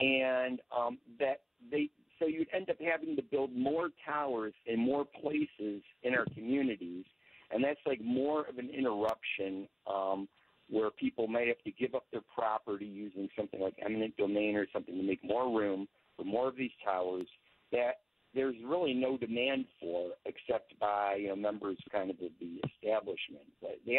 And um, that they so you'd end up having to build more towers in more places in our communities, and that's like more of an interruption um, where people might have to give up their property using something like eminent domain or something to make more room for more of these towers that there's really no demand for except by you know members kind of of the establishment. But the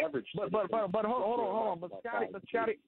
average But but but, but hold, hold on, hold on. But Scotty, but Scotty,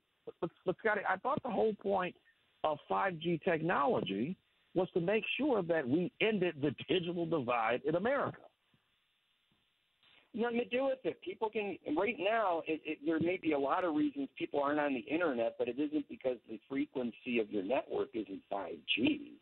but, but Scotty, I thought the whole point of 5G technology was to make sure that we ended the digital divide in America. Nothing to do with it. People can right now. It, it, there may be a lot of reasons people aren't on the internet, but it isn't because the frequency of your network isn't 5G.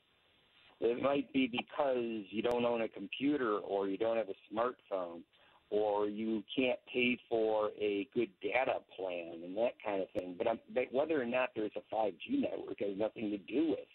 It might be because you don't own a computer or you don't have a smartphone or you can't pay for a good data plan and that kind of thing. But, um, but whether or not there's a 5G network has nothing to do with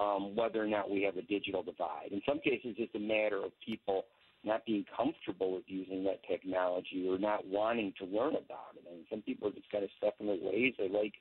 um, whether or not we have a digital divide. In some cases, it's a matter of people not being comfortable with using that technology or not wanting to learn about it. And some people are just kind of stuck in their ways. They like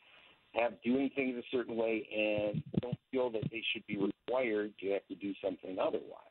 have doing things a certain way and don't feel that they should be required to have to do something otherwise.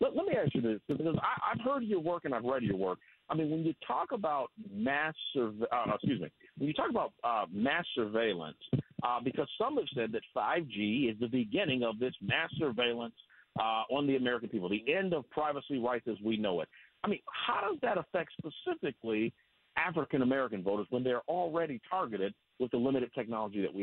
Let, let me ask you this because I, I've heard your work and I've read your work. I mean, when you talk about mass, surve- uh, excuse me, when you talk about uh, mass surveillance, uh, because some have said that 5G is the beginning of this mass surveillance uh, on the American people, the end of privacy rights as we know it. I mean, how does that affect specifically African American voters when they're already targeted with the limited technology that we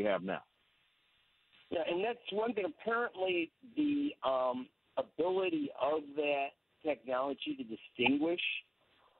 have now? Yeah, and that's one thing. Apparently, the um, ability of that technology to distinguish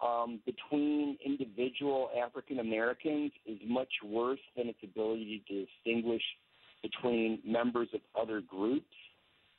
um, between individual African Americans is much worse than its ability to distinguish between members of other groups.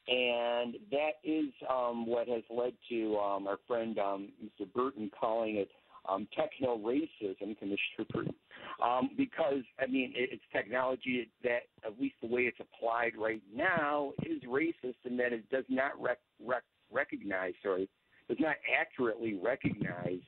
And that is um, what has led to um, our friend um, Mr. Burton calling it um, techno racism, Commissioner Burton, um, because I mean it, it's technology that, at least the way it's applied right now, is racist, and that it does not rec- rec- recognize, sorry, does not accurately recognize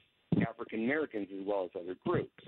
African Americans as well as other groups.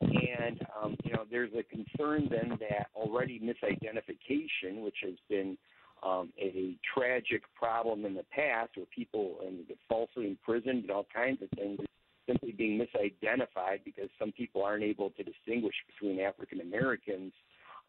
And um, you know, there's a concern then that already misidentification, which has been um, a tragic problem in the past, where people and get falsely imprisoned and all kinds of things, simply being misidentified because some people aren't able to distinguish between African Americans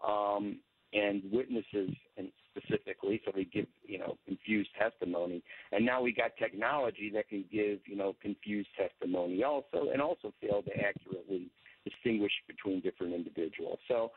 um, and witnesses, and specifically, so they give you know confused testimony. And now we got technology that can give you know confused testimony also, and also fail to accurately distinguish between different individuals. So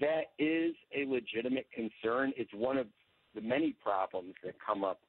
that is a legitimate concern. It's one of the many problems that come up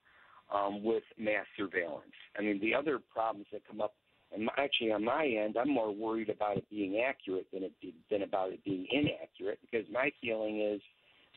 um, with mass surveillance. I mean, the other problems that come up, and actually on my end, I'm more worried about it being accurate than it than about it being inaccurate because my feeling is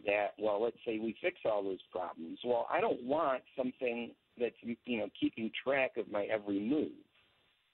that well, let's say we fix all those problems. Well, I don't want something that's you know keeping track of my every move.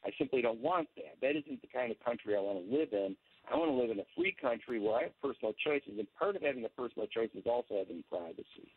I simply don't want that. That isn't the kind of country I want to live in. I want to live in a free country where I have personal choices, and part of having a personal choice is also having privacy.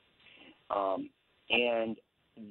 Um, and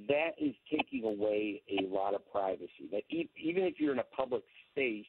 that is taking away a lot of privacy. That even if you're in a public space,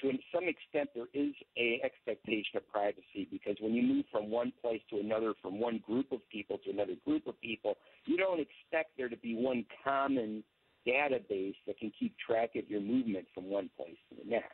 to some extent there is a expectation of privacy because when you move from one place to another, from one group of people to another group of people, you don't expect there to be one common database that can keep track of your movement from one place to the next.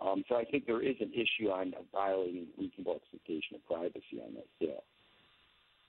Um, so I think there is an issue on violating reasonable expectation of privacy on that scale.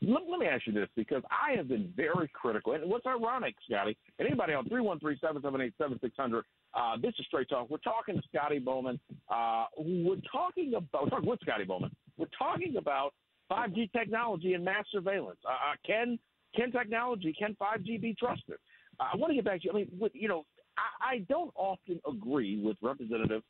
Let, let me ask you this because I have been very critical. And what's ironic, Scotty, anybody on 313 778 7600, uh, this is Straight Talk. We're talking to Scotty Boman. Uh, we're talking about, we're talking with Scotty Boman. We're talking about 5G technology and mass surveillance. Uh, uh, can can technology, can 5G be trusted? Uh, I want to get back to you. I mean, with, you know, I, I don't often agree with Representative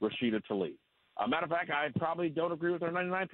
Rashida Tlaib. Uh, matter of fact, I probably don't agree with her 99%.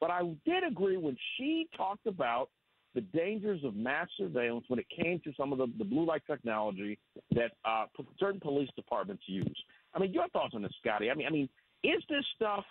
But I did agree when she talked about the dangers of mass surveillance when it came to some of the, the blue light technology that uh, certain police departments use. I mean, your thoughts on this, Scotty? I mean, I mean, is this stuff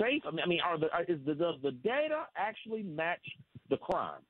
safe? I mean, I mean, are the is the does the data actually match the crime?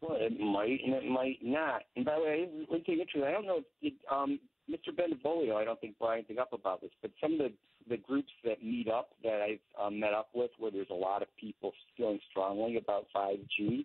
Well, it might and it might not. And by the way, one thing interesting, I don't know if it, um, Mr. Bentivolio, I don't think brought anything up about this, but some of the, the groups that meet up that I've um, met up with where there's a lot of people feeling strongly about 5G,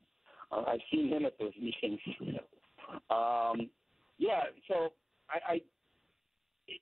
uh, I've seen him at those meetings. um, yeah, so I, I it,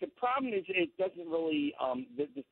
the problem is it doesn't really, um, the, the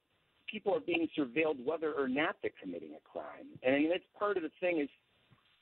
people are being surveilled whether or not they're committing a crime. And I mean, that's part of the thing is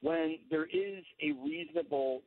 when there is a reasonable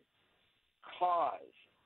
cause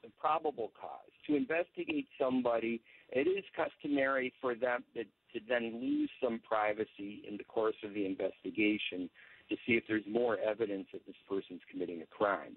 the probable cause. To investigate somebody, it is customary for them to, then lose some privacy in the course of the investigation to see if there's more evidence that this person's committing a crime.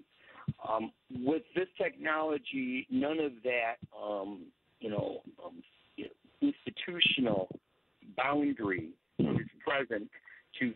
Um, with this technology, none of that, um, you know, um, you know, institutional boundary is present to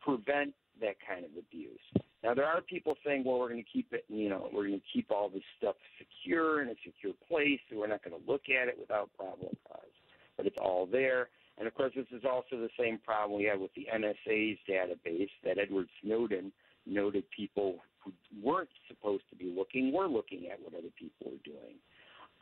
prevent that kind of abuse. Now there are people saying, well, we're going to keep it, you know, we're going to keep all this stuff secure in a secure place, and we're not going to look at it without probable cause. But it's all there. And of course, this is also the same problem we have with the NSA's database that Edward Snowden noted people who weren't supposed to be looking were looking at what other people were doing.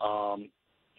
Um,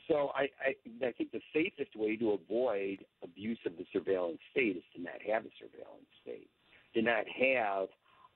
so I, I, I think the safest way to avoid abuse of the surveillance state is to not have a surveillance state, to not have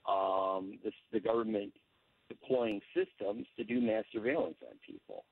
um, the, the government deploying systems to do mass surveillance on people.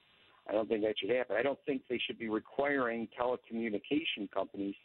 I don't think that should happen. I don't think they should be requiring telecommunication companies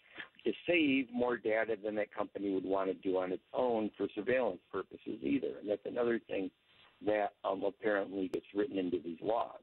to save more data than that company would want to do on its own for surveillance purposes either. And that's another thing that um, apparently gets written into these laws.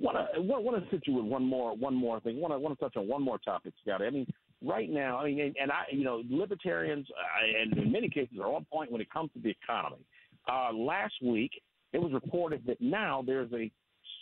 Want to want to hit you with one more one more thing. To want to touch on one more topic, Scott. I mean, right now, I mean, and, I, you know, libertarians, uh, and in many cases, are on point when it comes to the economy. Uh, last week, it was reported that now there's a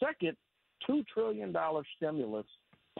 second two trillion dollar stimulus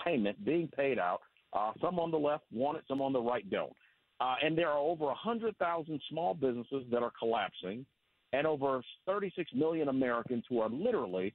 payment being paid out. Uh, some on the left want it, some on the right don't. Uh, and there are over 100,000 small businesses that are collapsing, and over 36 million Americans who are literally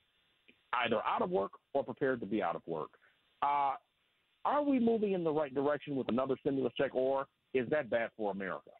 either out of work or prepared to be out of work. Uh, are we moving in the right direction with another stimulus check, or is that bad for America?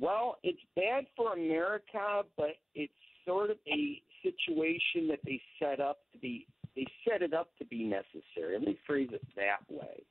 Well, it's bad for America, but it's sort of a situation that they set up to be they set it up to be necessary. Let me phrase it that way.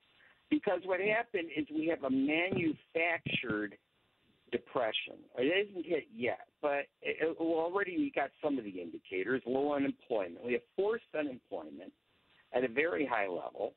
Because what happened is we have a manufactured depression. It isn't hit yet, but it, well, already we got some of the indicators. Low unemployment. We have forced unemployment at a very high level.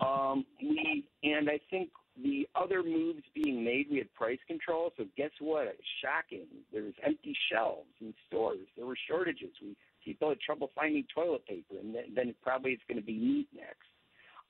Um, we and I think the other moves being made, we had price control. So guess what? Shocking. There was empty shelves in stores. There were shortages. We people had trouble finding toilet paper, and then, then probably it's going to be meat next.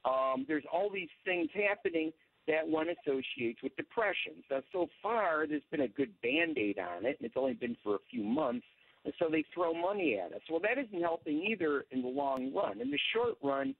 Um, there's all these things happening that one associates with depression. So so far, there's been a good band-aid on it, and it's only been for a few months. And so they throw money at us. Well, that isn't helping either in the long run. In the short run,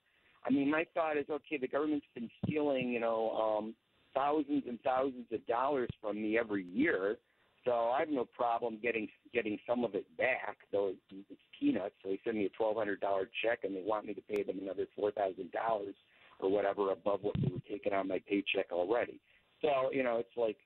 I mean, my thought is, okay, the government's been stealing, you know, um, thousands and thousands of dollars from me every year. So I have no problem getting getting some of it back, though it's peanuts. So they send me a twelve hundred dollar check, and they want me to pay them another four thousand dollars or whatever above what they were taking on my paycheck already. So you know, it's like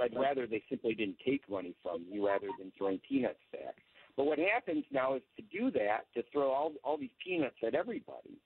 I'd rather they simply didn't take money from me rather than throwing peanuts back. But what happens now is to do that, to throw all all these peanuts at everybody,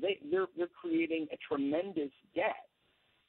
they they're they're creating a tremendous debt.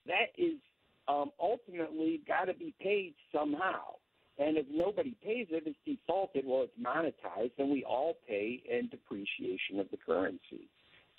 That is um, ultimately got to be paid somehow. And if nobody pays it, it's defaulted. Well, it's monetized, and we all pay in depreciation of the currency.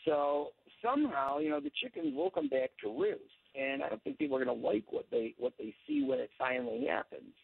So somehow, you know, the chickens will come back to roost, and I don't think people are going to like what they what they see when it finally happens.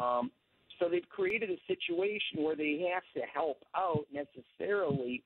Um, so they've created a situation where they have to help out necessarily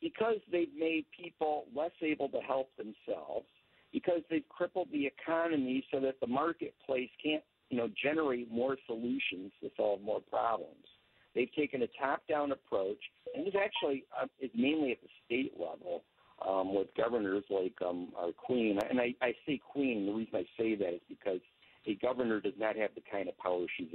because they've made people less able to help themselves, because they've crippled the economy so that the marketplace can't, you know, generate more solutions to solve more problems. They've taken a top-down approach, and it's actually uh, it's mainly at the state level um, with governors like um, our queen. And I, I say queen. The reason I say that is because a governor does not have the kind of power she's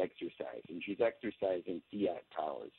exercising. She's exercising fiat powers.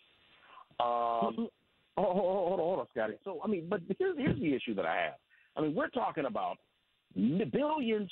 Um, hold, hold, hold, hold on, Scotty. So, I mean, but here's here's the issue that I have. I mean, we're talking about billions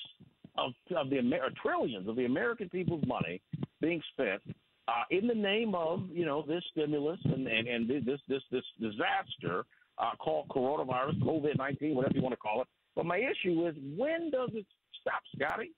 of of the Amer- trillions of the American people's money being spent uh, in the name of you know this stimulus and and, and this this this disaster uh, called coronavirus, COVID nineteen, whatever you want to call it. But my issue is when does it stop, Scotty?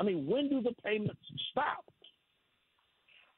I mean, when do the payments stop?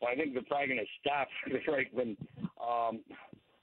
Well, I think they're probably going to stop right when um,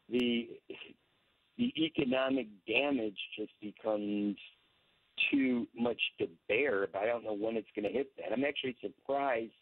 the the economic damage just becomes too much to bear. But I don't know when it's going to hit that. I'm actually surprised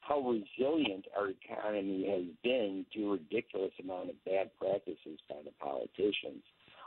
how resilient our economy has been to a ridiculous amount of bad practices by the politicians.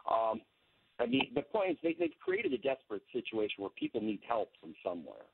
Um, I mean, the point is they, they've created a desperate situation where people need help from somewhere.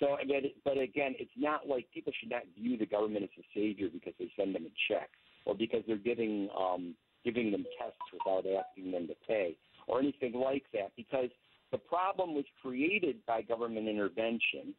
So, but, but again, it's not like people should not view the government as a savior because they send them a check or because they're giving um, giving them tests without asking them to pay or anything like that. Because The problem was created by government intervention,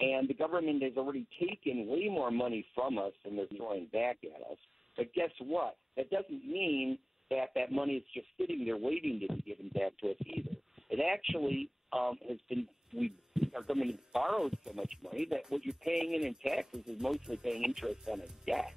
and the government has already taken way more money from us than they're throwing back at us. But guess what? That doesn't mean that that money is just sitting there waiting to be given back to us either. It actually um, has been we our government has borrowed so much money that what you're paying in in taxes is mostly paying interest on a debt.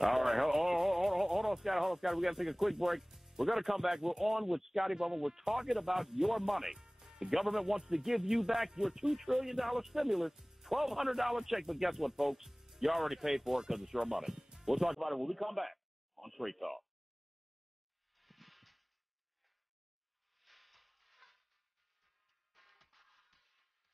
All right, hold, hold, hold, hold on, Scotty. Hold on, Scotty. We got to take a quick break. We're going to come back. We're on with Scotty Boman. We're talking about your money. The government wants to give you back your $2 trillion stimulus, $1,200 check. But guess what, folks? You already paid for it because it's your money. We'll talk about it when we come back on Straight Talk.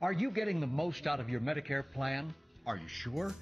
Are you getting the most out of your Medicare plan? Are you sure?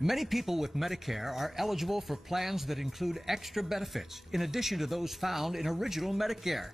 Many people with Medicare are eligible for plans that include extra benefits in addition to those found in original Medicare.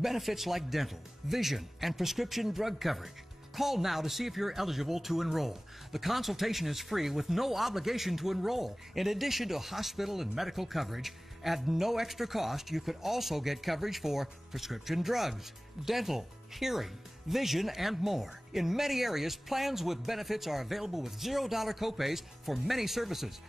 Benefits like dental, vision, and prescription drug coverage. Call now to see if you're eligible to enroll. The consultation is free with no obligation to enroll. In addition to hospital and medical coverage, at no extra cost, you could also get coverage for prescription drugs, dental, hearing, vision, and more. In many areas, plans with benefits are available with $0 copays for many services,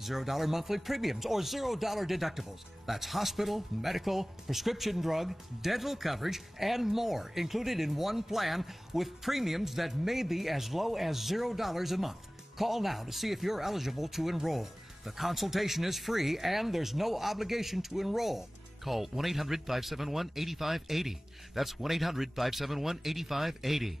$0 monthly premiums, or $0 deductibles. That's hospital, medical, prescription drug, dental coverage, and more included in one plan with premiums that may be as low as $0 a month. Call now to see if you're eligible to enroll. The consultation is free and there's no obligation to enroll. Call 1 800 571 8580. That's 1 800 571 8580.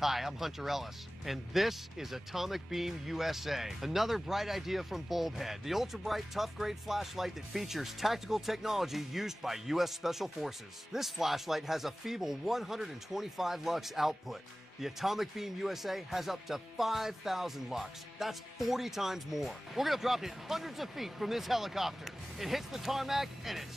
Hi, I'm Hunter Ellis, and this is Atomic Beam USA. Another bright idea from Bulbhead, the ultra bright, tough grade flashlight that features tactical technology used by U.S. Special Forces. This flashlight has a feeble 125 lux output. The Atomic Beam USA has up to 5,000 lux. That's 40 times more. We're going to drop it hundreds of feet from this helicopter. It hits the tarmac, and it's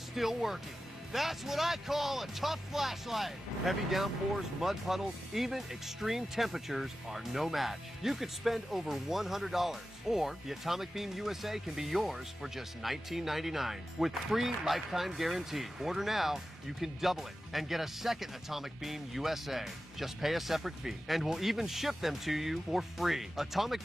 still working. That's what I call a tough flashlight. Heavy downpours, mud puddles, even extreme temperatures are no match. You could spend over $100, or the Atomic Beam USA can be yours for just $19.99 with free lifetime guarantee. Order now, you can double it and get a second Atomic Beam USA. Just pay a separate fee, and we'll even ship them to you for free. Atomic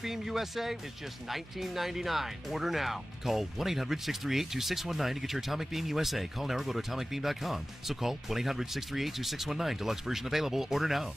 Beam USA is just $19.99. Order now. Call 1 800 638 2619 to get your Atomic Beam USA. Call now or go to atomicbeam.com. So call 1 800 638 2619. Deluxe version available. Order now.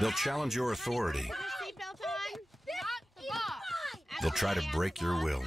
They'll challenge your authority. They'll try to break your will.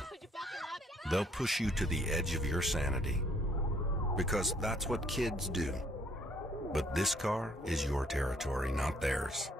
They'll push you to the edge of your sanity. Because that's what kids do. But this car is your territory, not theirs.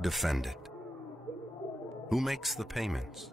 Defend it. Who makes the payments?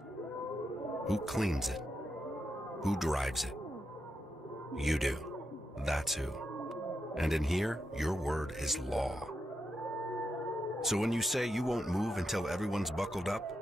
Who cleans it? Who drives it? You do. That's who. And in here, your word is law. So when you say you won't move until everyone's buckled up,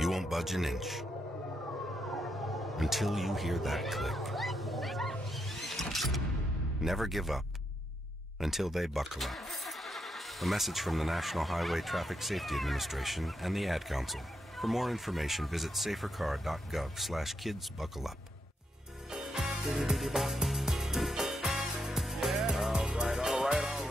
you won't budge an inch. Until you hear that click. Never give up until they buckle up. A message from the National Highway Traffic Safety Administration and the Ad Council. For more information, visit safercar.gov slash kids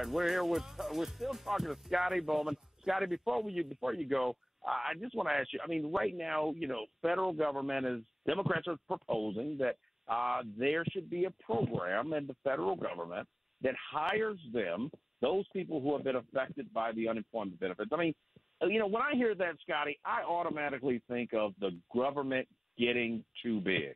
right. We're here with we're still talking to Scotty Boman. Scotty, before we before you go, I just want to ask you. I mean, right now, you know, federal government is Democrats are proposing that uh, there should be a program in the federal government that hires them, those people who have been affected by the unemployment benefits. I mean, you know, when I hear that, Scotty, I automatically think of the government getting too big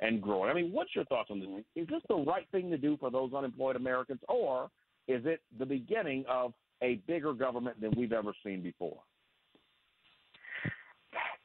and growing. I mean, what's your thoughts on this? Is this the right thing to do for those unemployed Americans, or is it the beginning of a bigger government than we've ever seen before?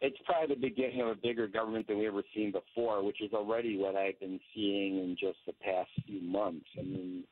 It's probably the beginning of a bigger government than we've ever seen before, which is already what I've been seeing in just the past few months. I mean,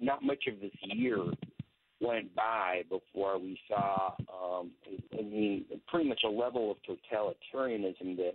not much of this year went by before we saw, um, I mean, pretty much a level of totalitarianism that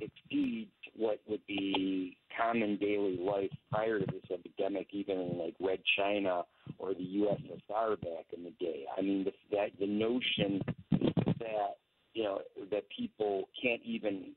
exceeds what would be common daily life prior to this epidemic, even in like Red China or the USSR back in the day. I mean, the, that the notion that you know that people can't even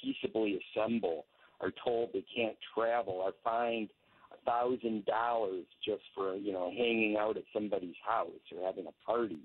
peaceably assemble, are told they can't travel, are fined a thousand dollars just for you know hanging out at somebody's house or having a party.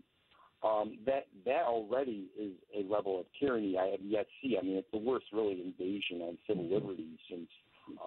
Um, that that already is a level of tyranny I have yet to see. I mean, it's the worst really invasion on civil liberties since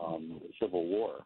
um, the Civil War.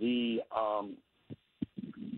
The um,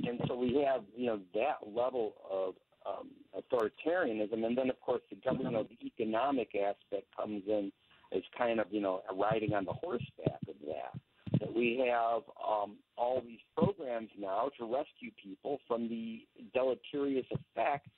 and so we have you know that level of um, authoritarianism, and then of course the government, know, the economic aspect comes in as kind of you know riding on the horseback of that. That we have um, all these programs now to rescue people from the deleterious effects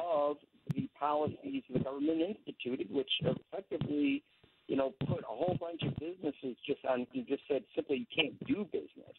of the policies the government instituted, which effectively, you know, put a whole bunch of businesses just on. You just said simply you can't do business.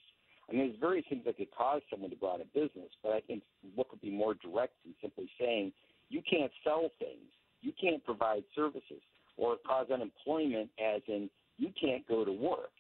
I mean, there's various things that could cause someone to go out of business, but I think what could be more direct than simply saying you can't sell things, you can't provide services, or cause unemployment, as in you can't go to work.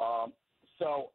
Um, so,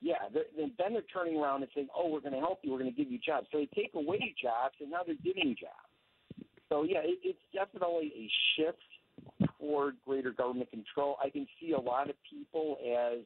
yeah, they're, then they're turning around and saying, "Oh, we're going to help you. We're going to give you jobs." So they take away jobs, and now they're giving jobs. So yeah, it, it's definitely a shift toward greater government control. I can see a lot of people as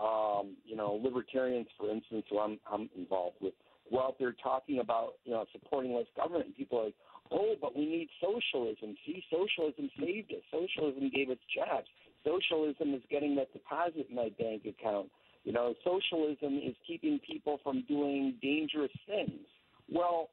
um, you know, libertarians, for instance, who I'm, I'm involved with, well, they're talking about, you know, supporting less government. And people are like, oh, but we need socialism. See, socialism saved us. Socialism gave us jobs. Socialism is getting that deposit in my bank account. You know, socialism is keeping people from doing dangerous things. Well,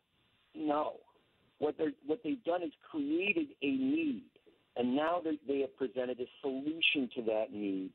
no. What they're what they've done is created a need, and now they they have presented a solution to that need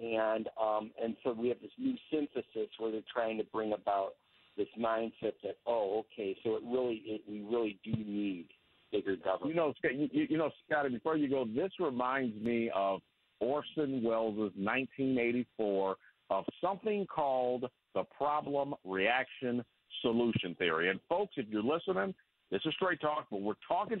and um, and so we have this new synthesis where they're trying to bring about this mindset that oh okay so it really it, we really do need bigger government. You know, you, you know, Scotty. Before you go, this reminds me of Orson Welles' 1984 of something called the problem reaction solution theory. And folks, if you're listening, this is straight talk, but we're talking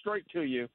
straight to you.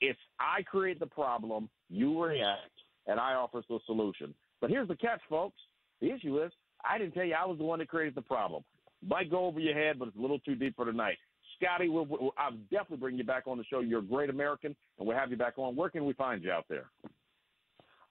It's I create the problem, you react, and I offer the solution. But here's the catch, folks. The issue is I didn't tell you I was the one that created the problem. Might go over your head, but it's a little too deep for tonight. Scotty, we'll, we'll, I'll definitely bring you back on the show. You're a great American, and we'll have you back on. Where can we find you out there?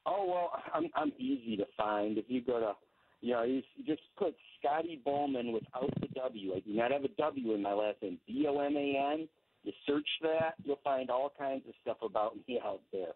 Oh well, I'm I'm easy to find. If you go to, you know, you just put Scotty Boman without the W. I do not have a W in my last name. B O M A N you search that, you'll find all kinds of stuff about me out there.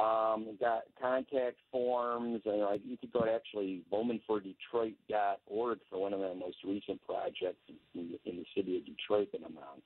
Um, got contact forms. And, uh, you could go to actually bomanfordetroit.org for one of my most recent projects in, in the city of Detroit that I'm on.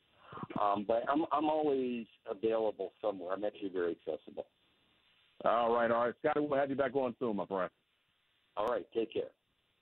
Um, but I'm I'm always available somewhere. I'm actually very accessible. All right, all right, Scotty. We'll have you back on soon, my friend. All right, take care.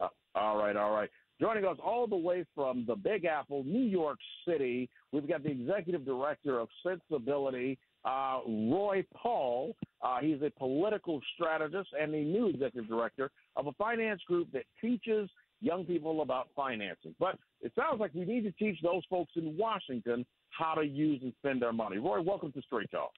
Uh, all right, all right. Joining us all the way from the Big Apple, New York City, we've got the executive director of Sensibility, uh, Roy Paul. Uh, he's a political strategist and the new executive director of a finance group that teaches young people about financing. But it sounds like we need to teach those folks in Washington how to use and spend their money. Roy, welcome to Straight Talk.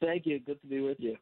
Thank you. Good to be with you.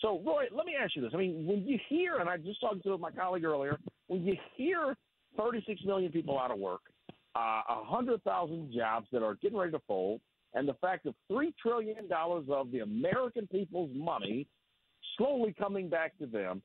So, Roy, let me ask you this. I mean, when you hear, and I just talked to my colleague earlier, when you hear 36 million people out of work, uh, 100,000 jobs that are getting ready to fold, and the fact of $3 trillion of the American people's money slowly coming back to them.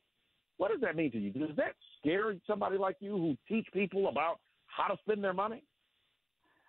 What does that mean to you? Does that scare somebody like you who teach people about how to spend their money?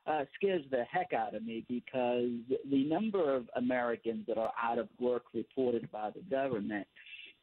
Uh, scares the heck out of me because the number of Americans that are out of work reported by the government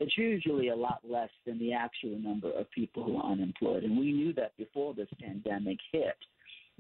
it's usually a lot less than the actual number of people who are unemployed. And we knew that before this pandemic hit,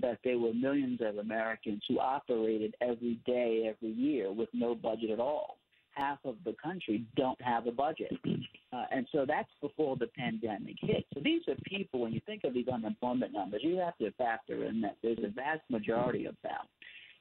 that there were millions of Americans who operated every day, every year with no budget at all. Half of the country don't have a budget. Uh, and so that's before the pandemic hit. So these are people, when you think of these unemployment numbers, you have to factor in that there's a vast majority of them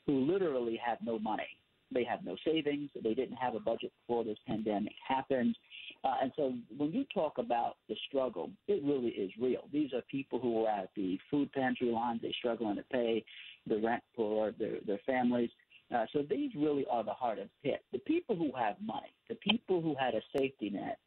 who literally have no money. They have no savings. They didn't have a budget before this pandemic happened. Uh, and so when you talk about the struggle, it really is real. These are people who are at the food pantry lines. They're struggling to pay the rent for their, their families. Uh, so these really are the hardest hit. The people who have money, the people who had a safety net,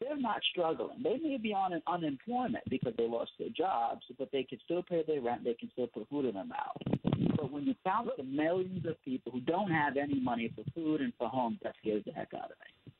they're not struggling. They may be on unemployment because they lost their jobs, but they can still pay their rent. They can still put food in their mouth. But when you count the millions of people who don't have any money for food and for homes, that scares the heck out of me.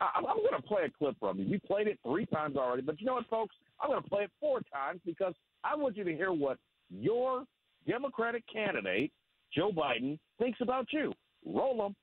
I, I'm going to play a clip from you. We played it three times already, but you know what, folks? I'm going to play it four times because I want you to hear what your Democratic candidate, Joe Biden, thinks about you. Roll them.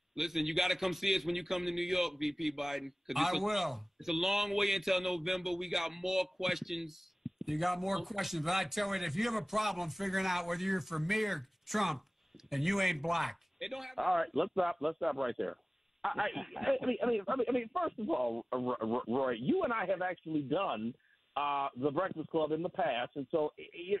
Listen, you got to come see us when you come to New York, VP Biden. I a, will. It's a long way until November. We got more questions. You got more questions, but I tell you, if you have a problem figuring out whether you're for me or Trump, and you ain't black. They don't have. All right, let's stop. Let's stop right there. I, I, I, mean, I mean, I mean, I mean, first of all, Roy, you and I have actually done uh, the Breakfast Club in the past, and so it,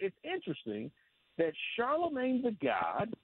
it's interesting that Charlemagne the God,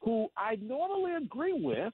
who I normally agree with,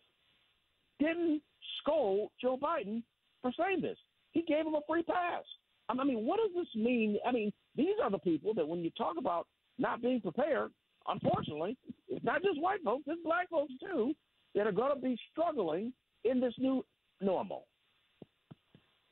didn't scold Joe Biden for saying this. He gave him a free pass. I mean, what does this mean? I mean, these are the people that when you talk about not being prepared, unfortunately, it's not just white folks, it's black folks too, that are going to be struggling in this new normal.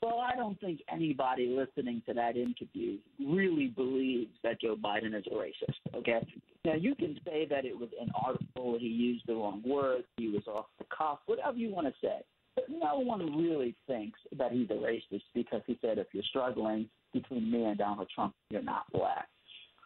Well, I don't think anybody listening to that interview really believes that Joe Biden is a racist. Okay, now you can say that it was an article, he used the wrong words, he was off the cuff, whatever you want to say. But no one really thinks that he's a racist because he said if you're struggling between me and Donald Trump, you're not black.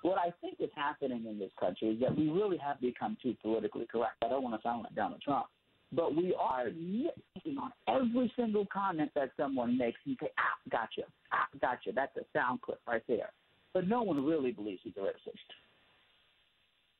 What I think is happening in this country is that we really have become too politically correct. I don't want to sound like Donald Trump, but we are nitpicking on every single comment that someone makes and say, ah, gotcha, ah, gotcha. That's a sound clip right there. But no one really believes he's a racist.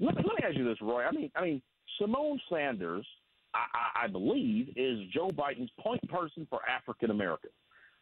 Let me, let me ask you this, Roy. I mean, I mean, Symone Sanders, I, I, I believe, is Joe Biden's point person for African Americans.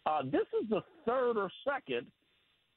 Uh, this is the third or second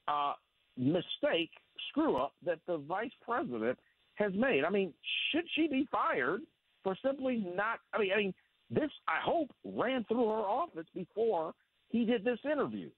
uh, mistake, screw up that the vice president has made. I mean, should she be fired for simply not? I mean, I mean, this I hope ran through her office before he did this interview.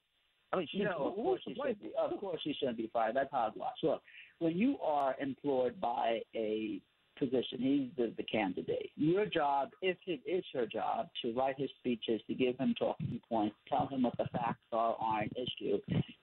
I mean, she, no, of course, she should be, of course she shouldn't be fired. That's hogwash. Look, when you are employed by a position. He's the, the candidate. Your job, if it is her job, to write his speeches, to give him talking points, tell him what the facts are on an issue.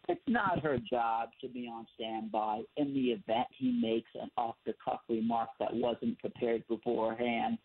It's not her job to be on standby in the event he makes an off the cuff remark that wasn't prepared beforehand.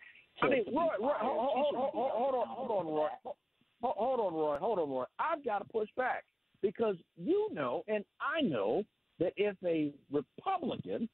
I mean, Roy, Roy, hold, hold, hold, hold on, hold on, Roy. Hold on, Roy. Hold on, Roy. I've got to push back because you know, and I know that if a Republican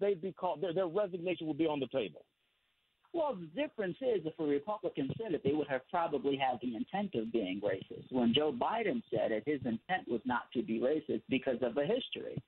they'd be called their, their resignation would be on the table. Well, the difference is if a Republican said it, they would have probably had the intent of being racist. When Joe Biden said it, his intent was not to be racist because of a history.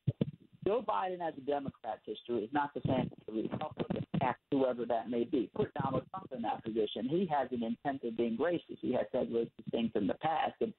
Joe Biden has a Democrat history is not the same as a Republican, whoever that may be. Put Donald Trump in that position. He has an intent of being racist. He has said racist things in the past. If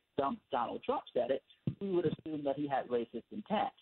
Donald Trump said it, we would assume that he had racist intent.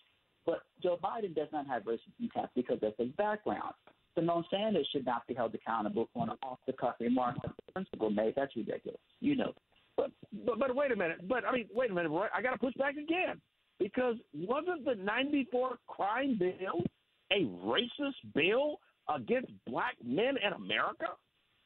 But Joe Biden does not have racist intent because of his background. Symone Sanders should not be held accountable for an off-the-cuff remark that the principal made. That's ridiculous. You know. But, but but wait a minute. But I mean, wait a minute, Roy. I got to push back again because wasn't the '94 crime bill a racist bill against black men in America?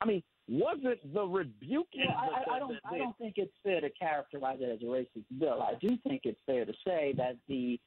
I mean, was it the rebuke? I, I, don't. I don't think it's fair to characterize it as a racist bill. I do think it's fair to say that the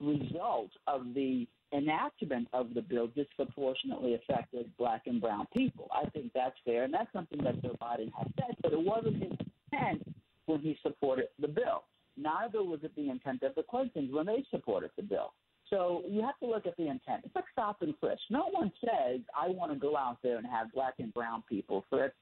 result of the enactment of the bill disproportionately affected black and brown people. I think that's fair, and that's something that Joe Biden has said, but it wasn't his intent when he supported the bill. Neither was it the intent of the Clintons when they supported the bill. So you have to look at the intent. It's like stop and frisk. No one says I want to go out there and have black and brown people for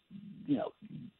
you know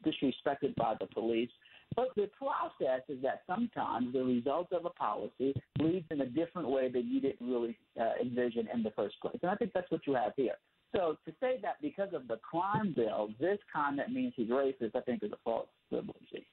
disrespected by the police but the process is that sometimes the result of a policy leads in a different way that you didn't really uh, envision in the first place. And I think that's what you have here. So to say that because of the crime bill, this comment means he's racist, I think is a false equivalency.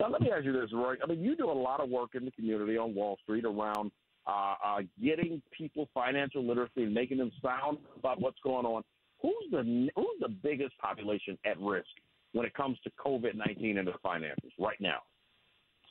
Now, let me ask you this, Roy. I mean, you do a lot of work in the community on Wall Street around uh, uh, getting people financial literacy and making them sound about what's going on. Who's the who's the biggest population at risk when it comes to COVID 19 and the finances right now?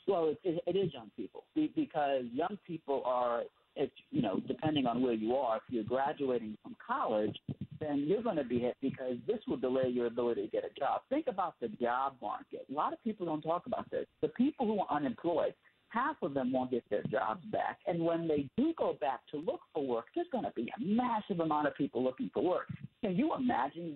Well, it, it is young people because young people are if you know, depending on where you are, if you're graduating from college, then you're going to be hit because this will delay your ability to get a job. Think about the job market. A lot of people don't talk about this. The people who are unemployed, half of them won't get their jobs back. And when they do go back to look for work, there's going to be a massive amount of people looking for work. Can you imagine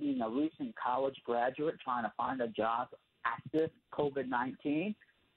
being a recent college graduate trying to find a job after COVID 19?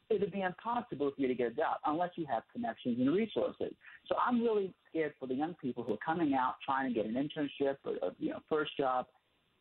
it would be impossible for you to get a job unless you have connections and resources. So I'm really scared for the young people who are coming out trying to get an internship or, or you know first job.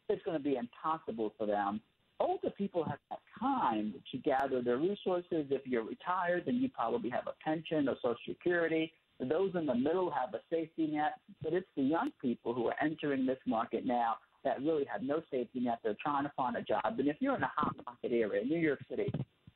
It's going to be impossible for them. Older people have that time to gather their resources. If you're retired, then you probably have a pension or Social Security. Those in the middle have a safety net, but it's the young people who are entering this market now that really have no safety net. They're trying to find a job. And if you're in a hot market area, New York City,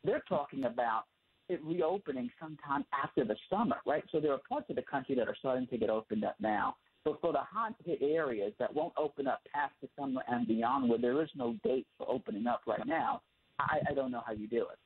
they're talking about it reopening sometime after the summer, right? So there are parts of the country that are starting to get opened up now. But for the hot hit areas that won't open up past the summer and beyond, where there is no date for opening up right now, I, I don't know how you do it.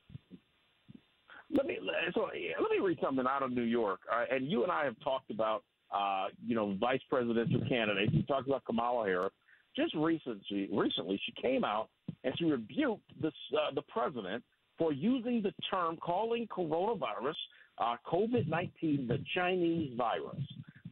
Let me so let me read something out of New York. Uh, and you and I have talked about uh, you know vice presidential candidates. We talked about Kamala Harris. Just recently, recently she came out and she rebuked the uh, the president for using the term calling coronavirus uh, COVID 19 the Chinese virus.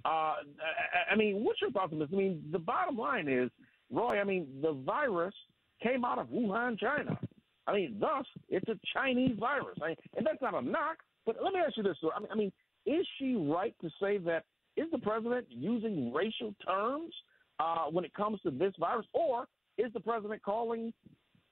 Uh, I mean, what's your thoughts on this? I mean, the bottom line is, Roy, I mean, the virus came out of Wuhan, China. I mean, thus, it's a Chinese virus. I and that's not a knock, but let me ask you this. I mean, I mean, is she right to say that is the president using racial terms uh, when it comes to this virus, or is the president calling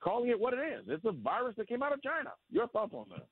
calling it what it is. It's a virus that came out of China. Your thoughts on that?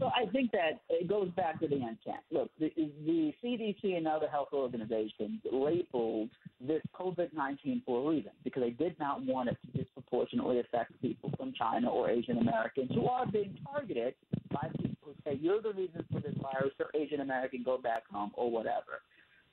So I think that it goes back to the intent. Look, the, the CDC and other health organizations labeled this COVID 19 for a reason because they did not want it to disproportionately affect people from China or Asian Americans who are being targeted by people who say, You're the reason for this virus, or Asian American, go back home, or whatever.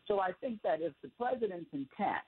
So I think that if the president's intent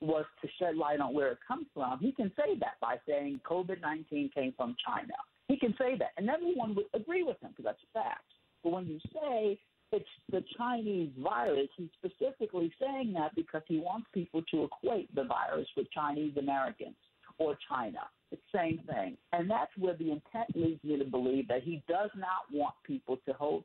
was to shed light on where it comes from, he can say that by saying COVID 19 came from China. He can say that, and everyone would agree with him because that's a fact. But when you say it's the Chinese virus, he's specifically saying that because he wants people to equate the virus with Chinese Americans or China. It's the same thing. And that's where the intent leads me to believe that he does not want people to hold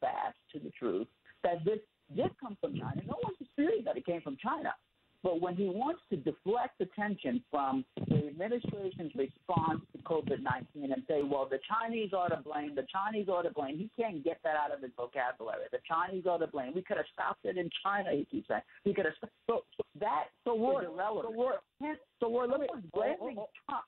fast to the truth that this did come from China. No one's disputing that it came from China. But when he wants to deflect attention from the administration's response to COVID 19 and say, well, the Chinese are to blame, the Chinese are to blame, he can't get that out of his vocabulary. The Chinese are to blame. We could have stopped it in China, he keeps saying. We could have stopped. So, so that so is irrelevant. So, we're, so we're, let me, blaming oh, oh, oh. Trump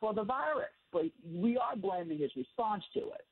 for the virus, but we are blaming his response to it.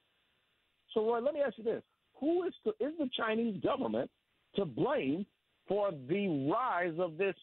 So, Roy, let me ask you this: Who is to, is the Chinese government to blame for the rise of this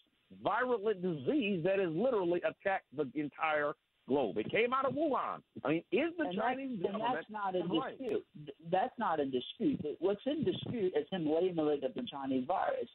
virulent disease that has literally attacked the entire globe. It came out of Wuhan. I mean, is the and Chinese that's, government that's not in right? dispute? That's not in dispute. What's in dispute is him labeling it the Chinese virus.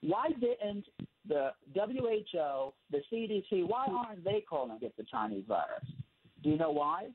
Why didn't the WHO, the CDC, why aren't they calling it the Chinese virus? Do you know why?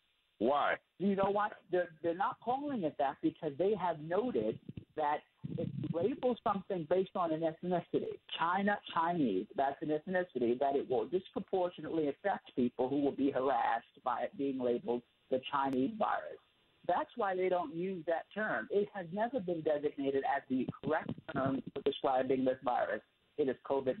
Why? Do you know why? They're, they're not calling it that because they have noted that if you label something based on an ethnicity, China, Chinese, that's an ethnicity, that it will disproportionately affect people who will be harassed by it being labeled the Chinese mm-hmm. virus. That's why they don't use that term. It has never been designated as the correct term for describing this virus. It is COVID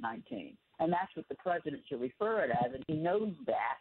19. And that's what the president should refer it as, and he knows that,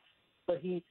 but he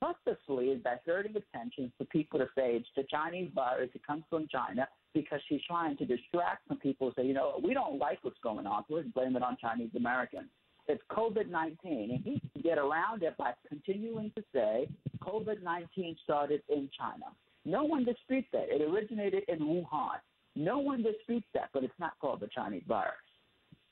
purposely is diverting attention for people to say it's the Chinese virus, it comes from China, because she's trying to distract some people and say, you know, we don't like what's going on, so let's blame it on Chinese Americans. It's COVID 19, and he can get around it by continuing to say COVID 19 started in China. No one disputes that. It originated in Wuhan. No one disputes that, but it's not called the Chinese virus.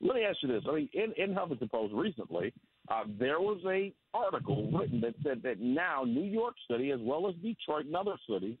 Let me ask you this. I mean, in, in Huffington Post recently, uh, there was a article written that said that now New York City, as well as Detroit and other cities,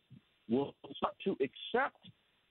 will start to accept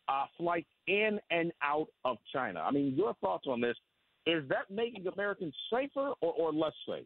uh, flights in and out of China. I mean, your thoughts on this? Is that making Americans safer or, or less safe?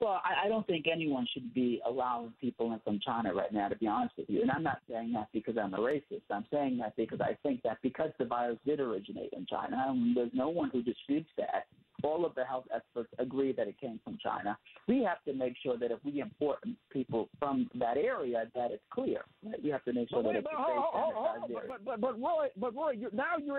Well, I, I don't think anyone should be allowing people in from China right now, to be honest with you. And I'm not saying that because I'm a racist. I'm saying that because I think that because the virus did originate in China, and there's no one who disputes that, all of the health experts agree that it came from China. We have to make sure that if we import people from that area, that it's clear. Right? We have to make sure But that it's but, safe, hold, hold, sanitized hold, but, but, but Roy, but Roy, you're, now you're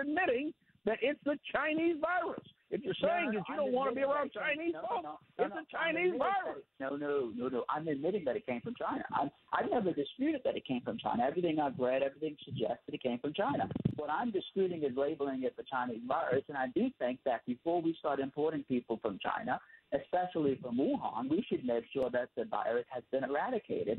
admitting that it's the Chinese virus. If you're saying No, no, that you I'm don't want to be around Chinese no, folks, it's a I'm Chinese virus. No, no, no, no. I'm admitting that it came from China. I, I never disputed that it came from China. Everything I've read, everything suggests that it came from China. What I'm disputing is labeling it the Chinese virus, and I do think that before we start importing people from China, especially from Wuhan, we should make sure that the virus has been eradicated.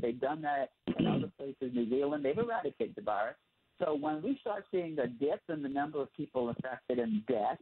They've done that in other places, New Zealand. They've eradicated the virus. So when we start seeing a dip in the number of people infected and death,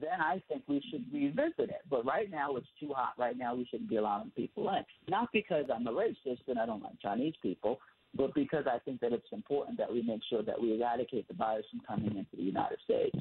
then I think we should revisit it. But right now it's too hot. Right now we shouldn't be allowing people in. Not because I'm a racist and I don't like Chinese people, but because I think that it's important that we make sure that we eradicate the virus from coming into the United States.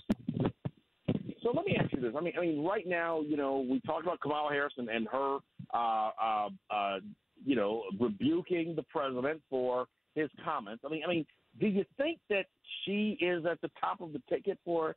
So let me ask you this. I mean, I mean, right now, you know, we talked about Kamala Harris and, and her, uh, uh, uh, you know, rebuking the president for his comments. I mean, I mean, do you think that she is at the top of the ticket for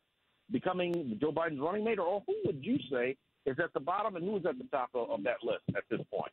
becoming Joe Biden's running mate, or who would you say is at the bottom and who is at the top of, of that list at this point?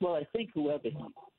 Well, I think whoever he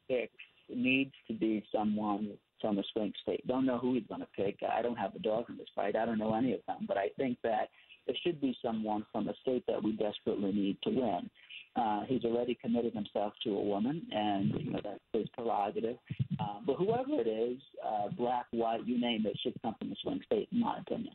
picks needs to be someone from a swing state. Don't know who he's going to pick. I don't have a dog in this fight. I don't know any of them, but I think that it should be someone from a state that we desperately need to win. Uh, he's already committed himself to a woman, and you know that's his prerogative. Uh, but whoever it is, uh, black, white, you name it, should come from a swing state, in my opinion.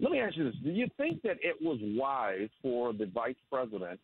Let me ask you this: Do you think that it was wise for the vice president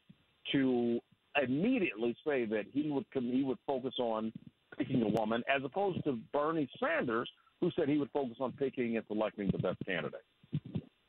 to immediately say that he would he would focus on picking a woman, as opposed to Bernie Sanders, who said he would focus on picking and selecting the best candidate?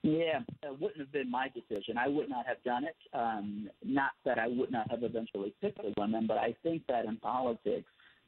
Yeah, it wouldn't have been my decision. I would not have done it. Um, not that I would not have eventually picked a woman, but I think that in politics,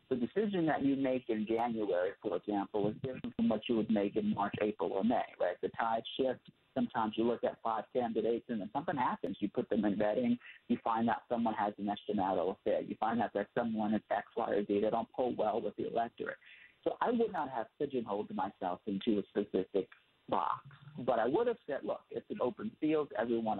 the decision that you make in January, for example, is different from what you would make in March, April, or May, right? The tide shift. Sometimes you look at five candidates and then something happens. You put them in vetting. You find out someone has an extramarital affair. You find out that someone is X, Y, or Z. They don't pull well with the electorate. So I would not have pigeonholed myself into a specific box. But I would have said, look, it's an open field. Everyone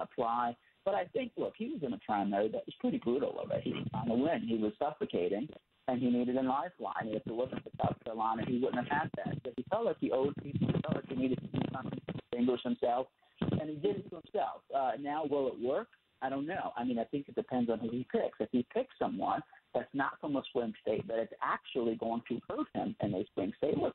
apply. But I think, look, he was in a primary that was pretty brutal already. He was trying to win. He was suffocating, and he needed a lifeline. If it wasn't for South Carolina, he wouldn't have had that. So he felt like he owed people. He felt like he needed to do something to distinguish himself, and he did it to himself. Uh, now, will it work? I don't know. I mean, I think it depends on who he picks. If he picks someone that's not from a swing state, but it's actually going to hurt him in a swing state, look,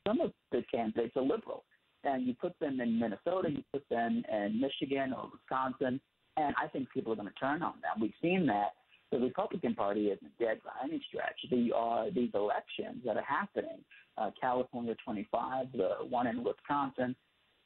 some of the candidates are liberal and you put them in Minnesota, you put them in Michigan or Wisconsin, and I think people are going to turn on them. We've seen that the Republican Party isn't dead by any stretch. The uh, these elections that are happening, uh, California 25, the one in Wisconsin,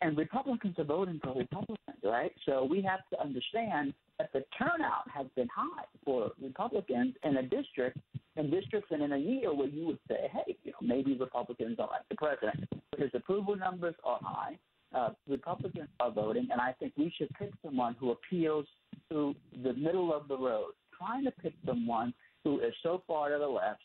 and Republicans are voting for Republicans, right? So we have to understand that the turnout has been high for Republicans in a district, in districts, and in a year where you would say, hey, you know, maybe Republicans don't like the president, but his approval numbers are high. Uh, Republicans are voting, and I think we should pick someone who appeals to the middle of the road. Trying to pick someone who is so far to the left,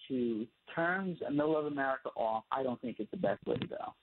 who turns a middle of America off, I don't think it's the best way to go.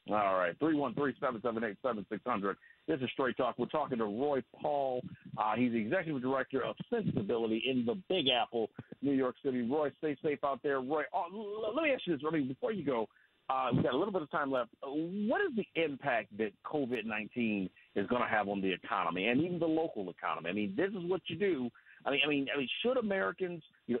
All right, three one three seven seven eight seven six hundred. This is Straight Talk. We're talking to Roy Paul. Uh, he's the executive director of Sensibility in the Big Apple, New York City. Roy, stay safe out there. Roy, l- let me ask you this. Roy. before you go, uh, we've got a little bit of time left. What is the impact that COVID nineteen is going to have on the economy and even the local economy? I mean, this is what you do. I mean, I mean, I mean, should Americans, you know,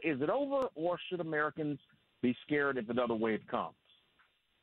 is it over or should Americans be scared if another wave comes?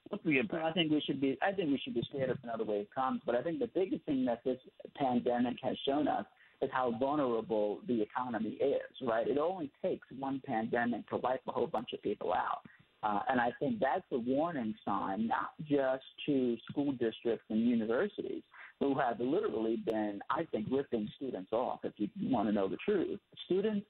What's the impact? I think we should be. I think we should be scared if another wave comes. But I think the biggest thing that this pandemic has shown us is how vulnerable the economy is. Right? It only takes one pandemic to wipe a whole bunch of people out. Uh, and I think that's a warning sign, not just to school districts and universities who have literally been, I think, ripping students off, if you want to know the truth. Students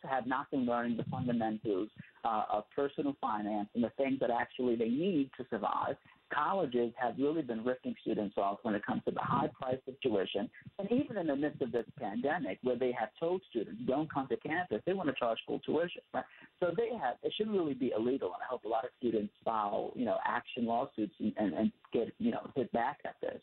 have not been learning the fundamentals uh, of personal finance and the things that actually they need to survive colleges have really been ripping students off when it comes to the high price of tuition. And even in the midst of this pandemic, where they have told students, don't come to campus, they want to charge full tuition. Right? So they have, it should really be illegal. And I hope a lot of students file, you know, action lawsuits and, and, and get, you know, hit back at this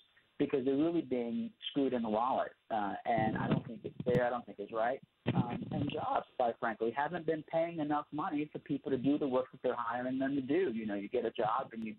because they're really being screwed in the wallet. Uh, and I don't think it's fair. I don't think it's right. Um, and jobs, quite frankly, haven't been paying enough money for people to do the work that they're hiring them to do. You know, you get a job and you,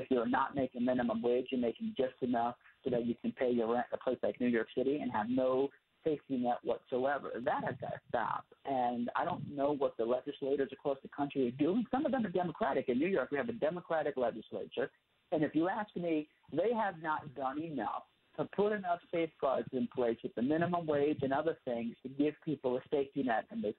if you're not making minimum wage, you're making just enough so that you can pay your rent in a place like New York City and have no safety net whatsoever. That has got to stop. And I don't know what the legislators across the country are doing. Some of them are Democratic. In New York, we have a Democratic legislature. And if you ask me, they have not done enough to put enough safeguards in place with the minimum wage and other things to give people a safety net in this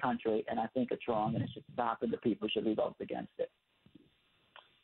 country. And I think it's wrong and it should stop and the people should revolt against it.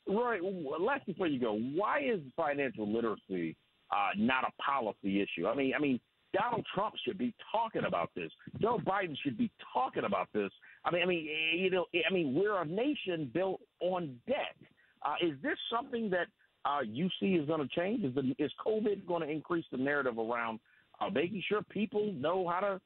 Right. Last before you go, why is financial literacy uh, not a policy issue? I mean, I mean, Donald Trump should be talking about this. Joe Biden should be talking about this. I mean, I mean, you know, I mean, we're a nation built on debt. Uh, is this something that uh, you see is going to change? Is, the, is COVID going to increase the narrative around uh, making sure people know how to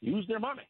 use their money?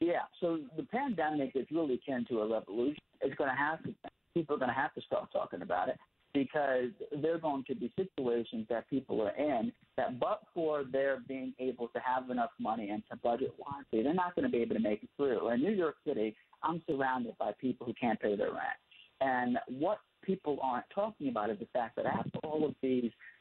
Yeah. So the pandemic is really akin to a revolution. It's going to have to. People are going to have to start talking about it because there are going to be situations that people are in that, but for their being able to have enough money and to budget wisely, they're not going to be able to make it through. In New York City, I'm surrounded by people who can't pay their rent. And what people aren't talking about is the fact that after all of these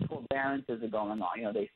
forbearances are going on, you know, they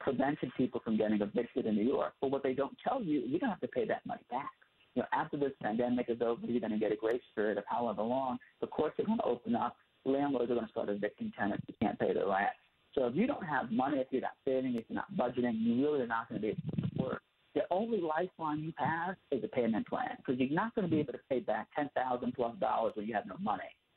prevented people from getting evicted in New York. But what they don't tell you, you don't have to pay that money back. You know, after this pandemic is over, you're going to get a grace period of however long. The courts are going to open up. Landlords are going to start evicting tenants who can't pay their rent. So if you don't have money, if you're not saving, if you're not budgeting, you really are not going to be able to work. The only lifeline you have is a payment plan because you're not going to be able to pay back ten thousand plus dollars when you have no money.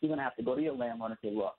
You're going to have to go to your landlord and say, look,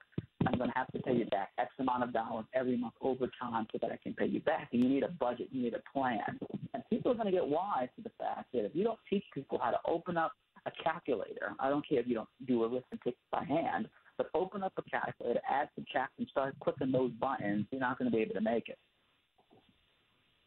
I'm going to have to pay you back X amount of dollars every month over time so that I can pay you back. And you need a budget, you need a plan. And people are going to get wise to the fact that if you don't teach people how to open up a calculator, I don't care if you don't do arithmetic by hand, but open up a calculator, add, subtract, and start clicking those buttons, you're not going to be able to make it.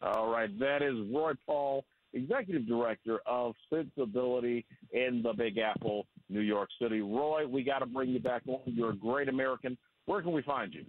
All right. That is Roy Paul, Executive Director of Sensibility in the Big Apple, New York City. Roy, we got to bring you back on. You're a great American. Where can we find you?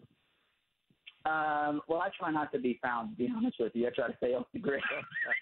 Um, well, I try not to be found, to be honest with you. I try to stay off the grid.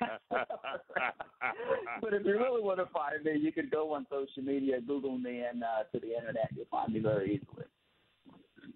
but if you really want to find me, you can go on social media, Google me, and uh, to the internet. You'll find me very easily.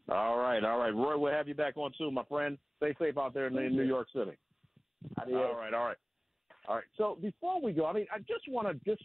All right, all right. Roy, we'll have you back on soon, my friend. Stay safe out there in, in New York City. Adios. All right, all right. All right. So before we go, I mean, I just want to just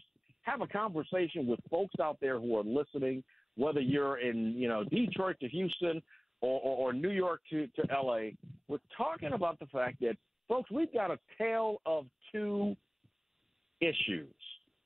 have a conversation with folks out there who are listening, whether you're in, you know, Detroit to Houston or, or, or New York to, to LA. We're talking about the fact that, folks, we've got a tale of two issues.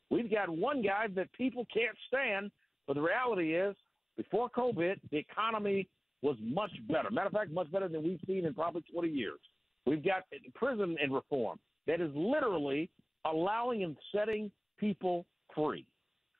We've got one guy that people can't stand, but the reality is, before COVID, the economy was much better. Matter of fact, much better than we've seen in probably 20 years. We've got prison and reform that is literally allowing and setting people free.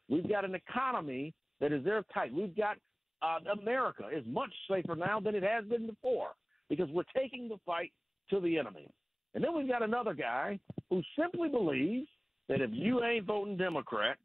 We've got an economy that is airtight. We've got uh, America is much safer now than it has been before because we're taking the fight to the enemy. And then we've got another guy who simply believes that if you ain't voting Democrat,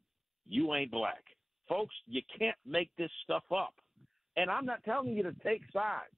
you ain't black. Folks, you can't make this stuff up. And I'm not telling you to take sides.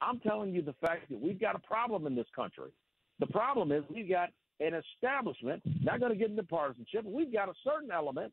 I'm telling you the fact that we've got a problem in this country. The problem is we've got an establishment, not going to get into partisanship, we've got a certain element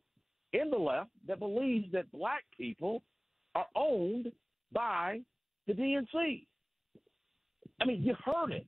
in the left that believes that black people are owned by the DNC. I mean, you heard it.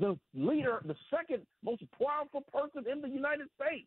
The leader, the second most powerful person in the United States,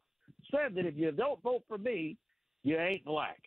said that if you don't vote for me, you ain't black.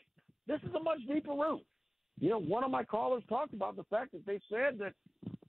This is a much deeper root. You know, one of my callers talked about the fact that they said that,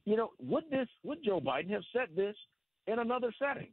you know, would this would Joe Biden have said this in another setting?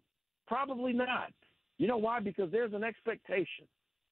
Probably not. You know why? Because there's an expectation.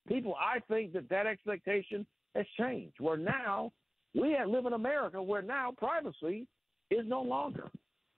People, I think that that expectation has changed. Where now we live in America where now privacy is no longer.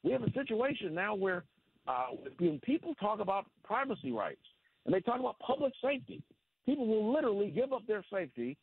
We have a situation now where uh, when people talk about privacy rights and they talk about public safety, people will literally give up their safety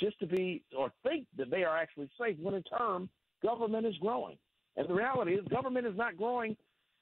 just to be or think that they are actually safe when in turn government is growing. And the reality is government is not growing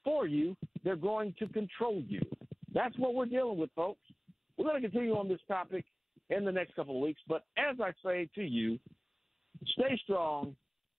for you, they're going to control you. That's what we're dealing with, folks. We're going to continue on this topic in the next couple of weeks. But as I say to you, stay strong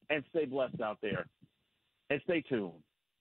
and stay blessed out there. And stay tuned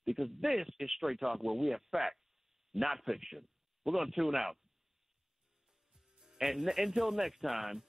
because this is Straight Talk where we have facts, not fiction. We're going to tune out. And n- until next time,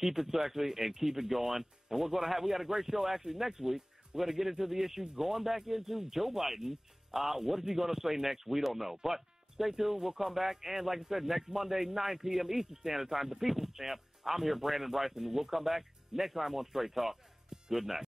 keep it sexy and keep it going. And we're going to have, we got a great show actually next week. We're going to get into the issue going back into Joe Biden. Uh, what is he going to say next? We don't know. But stay tuned. We'll come back. And like I said, next Monday, 9 p.m. Eastern Standard Time, the People's Champ. I'm here, Brandon Brice. We'll come back next time on Straight Talk. Good night.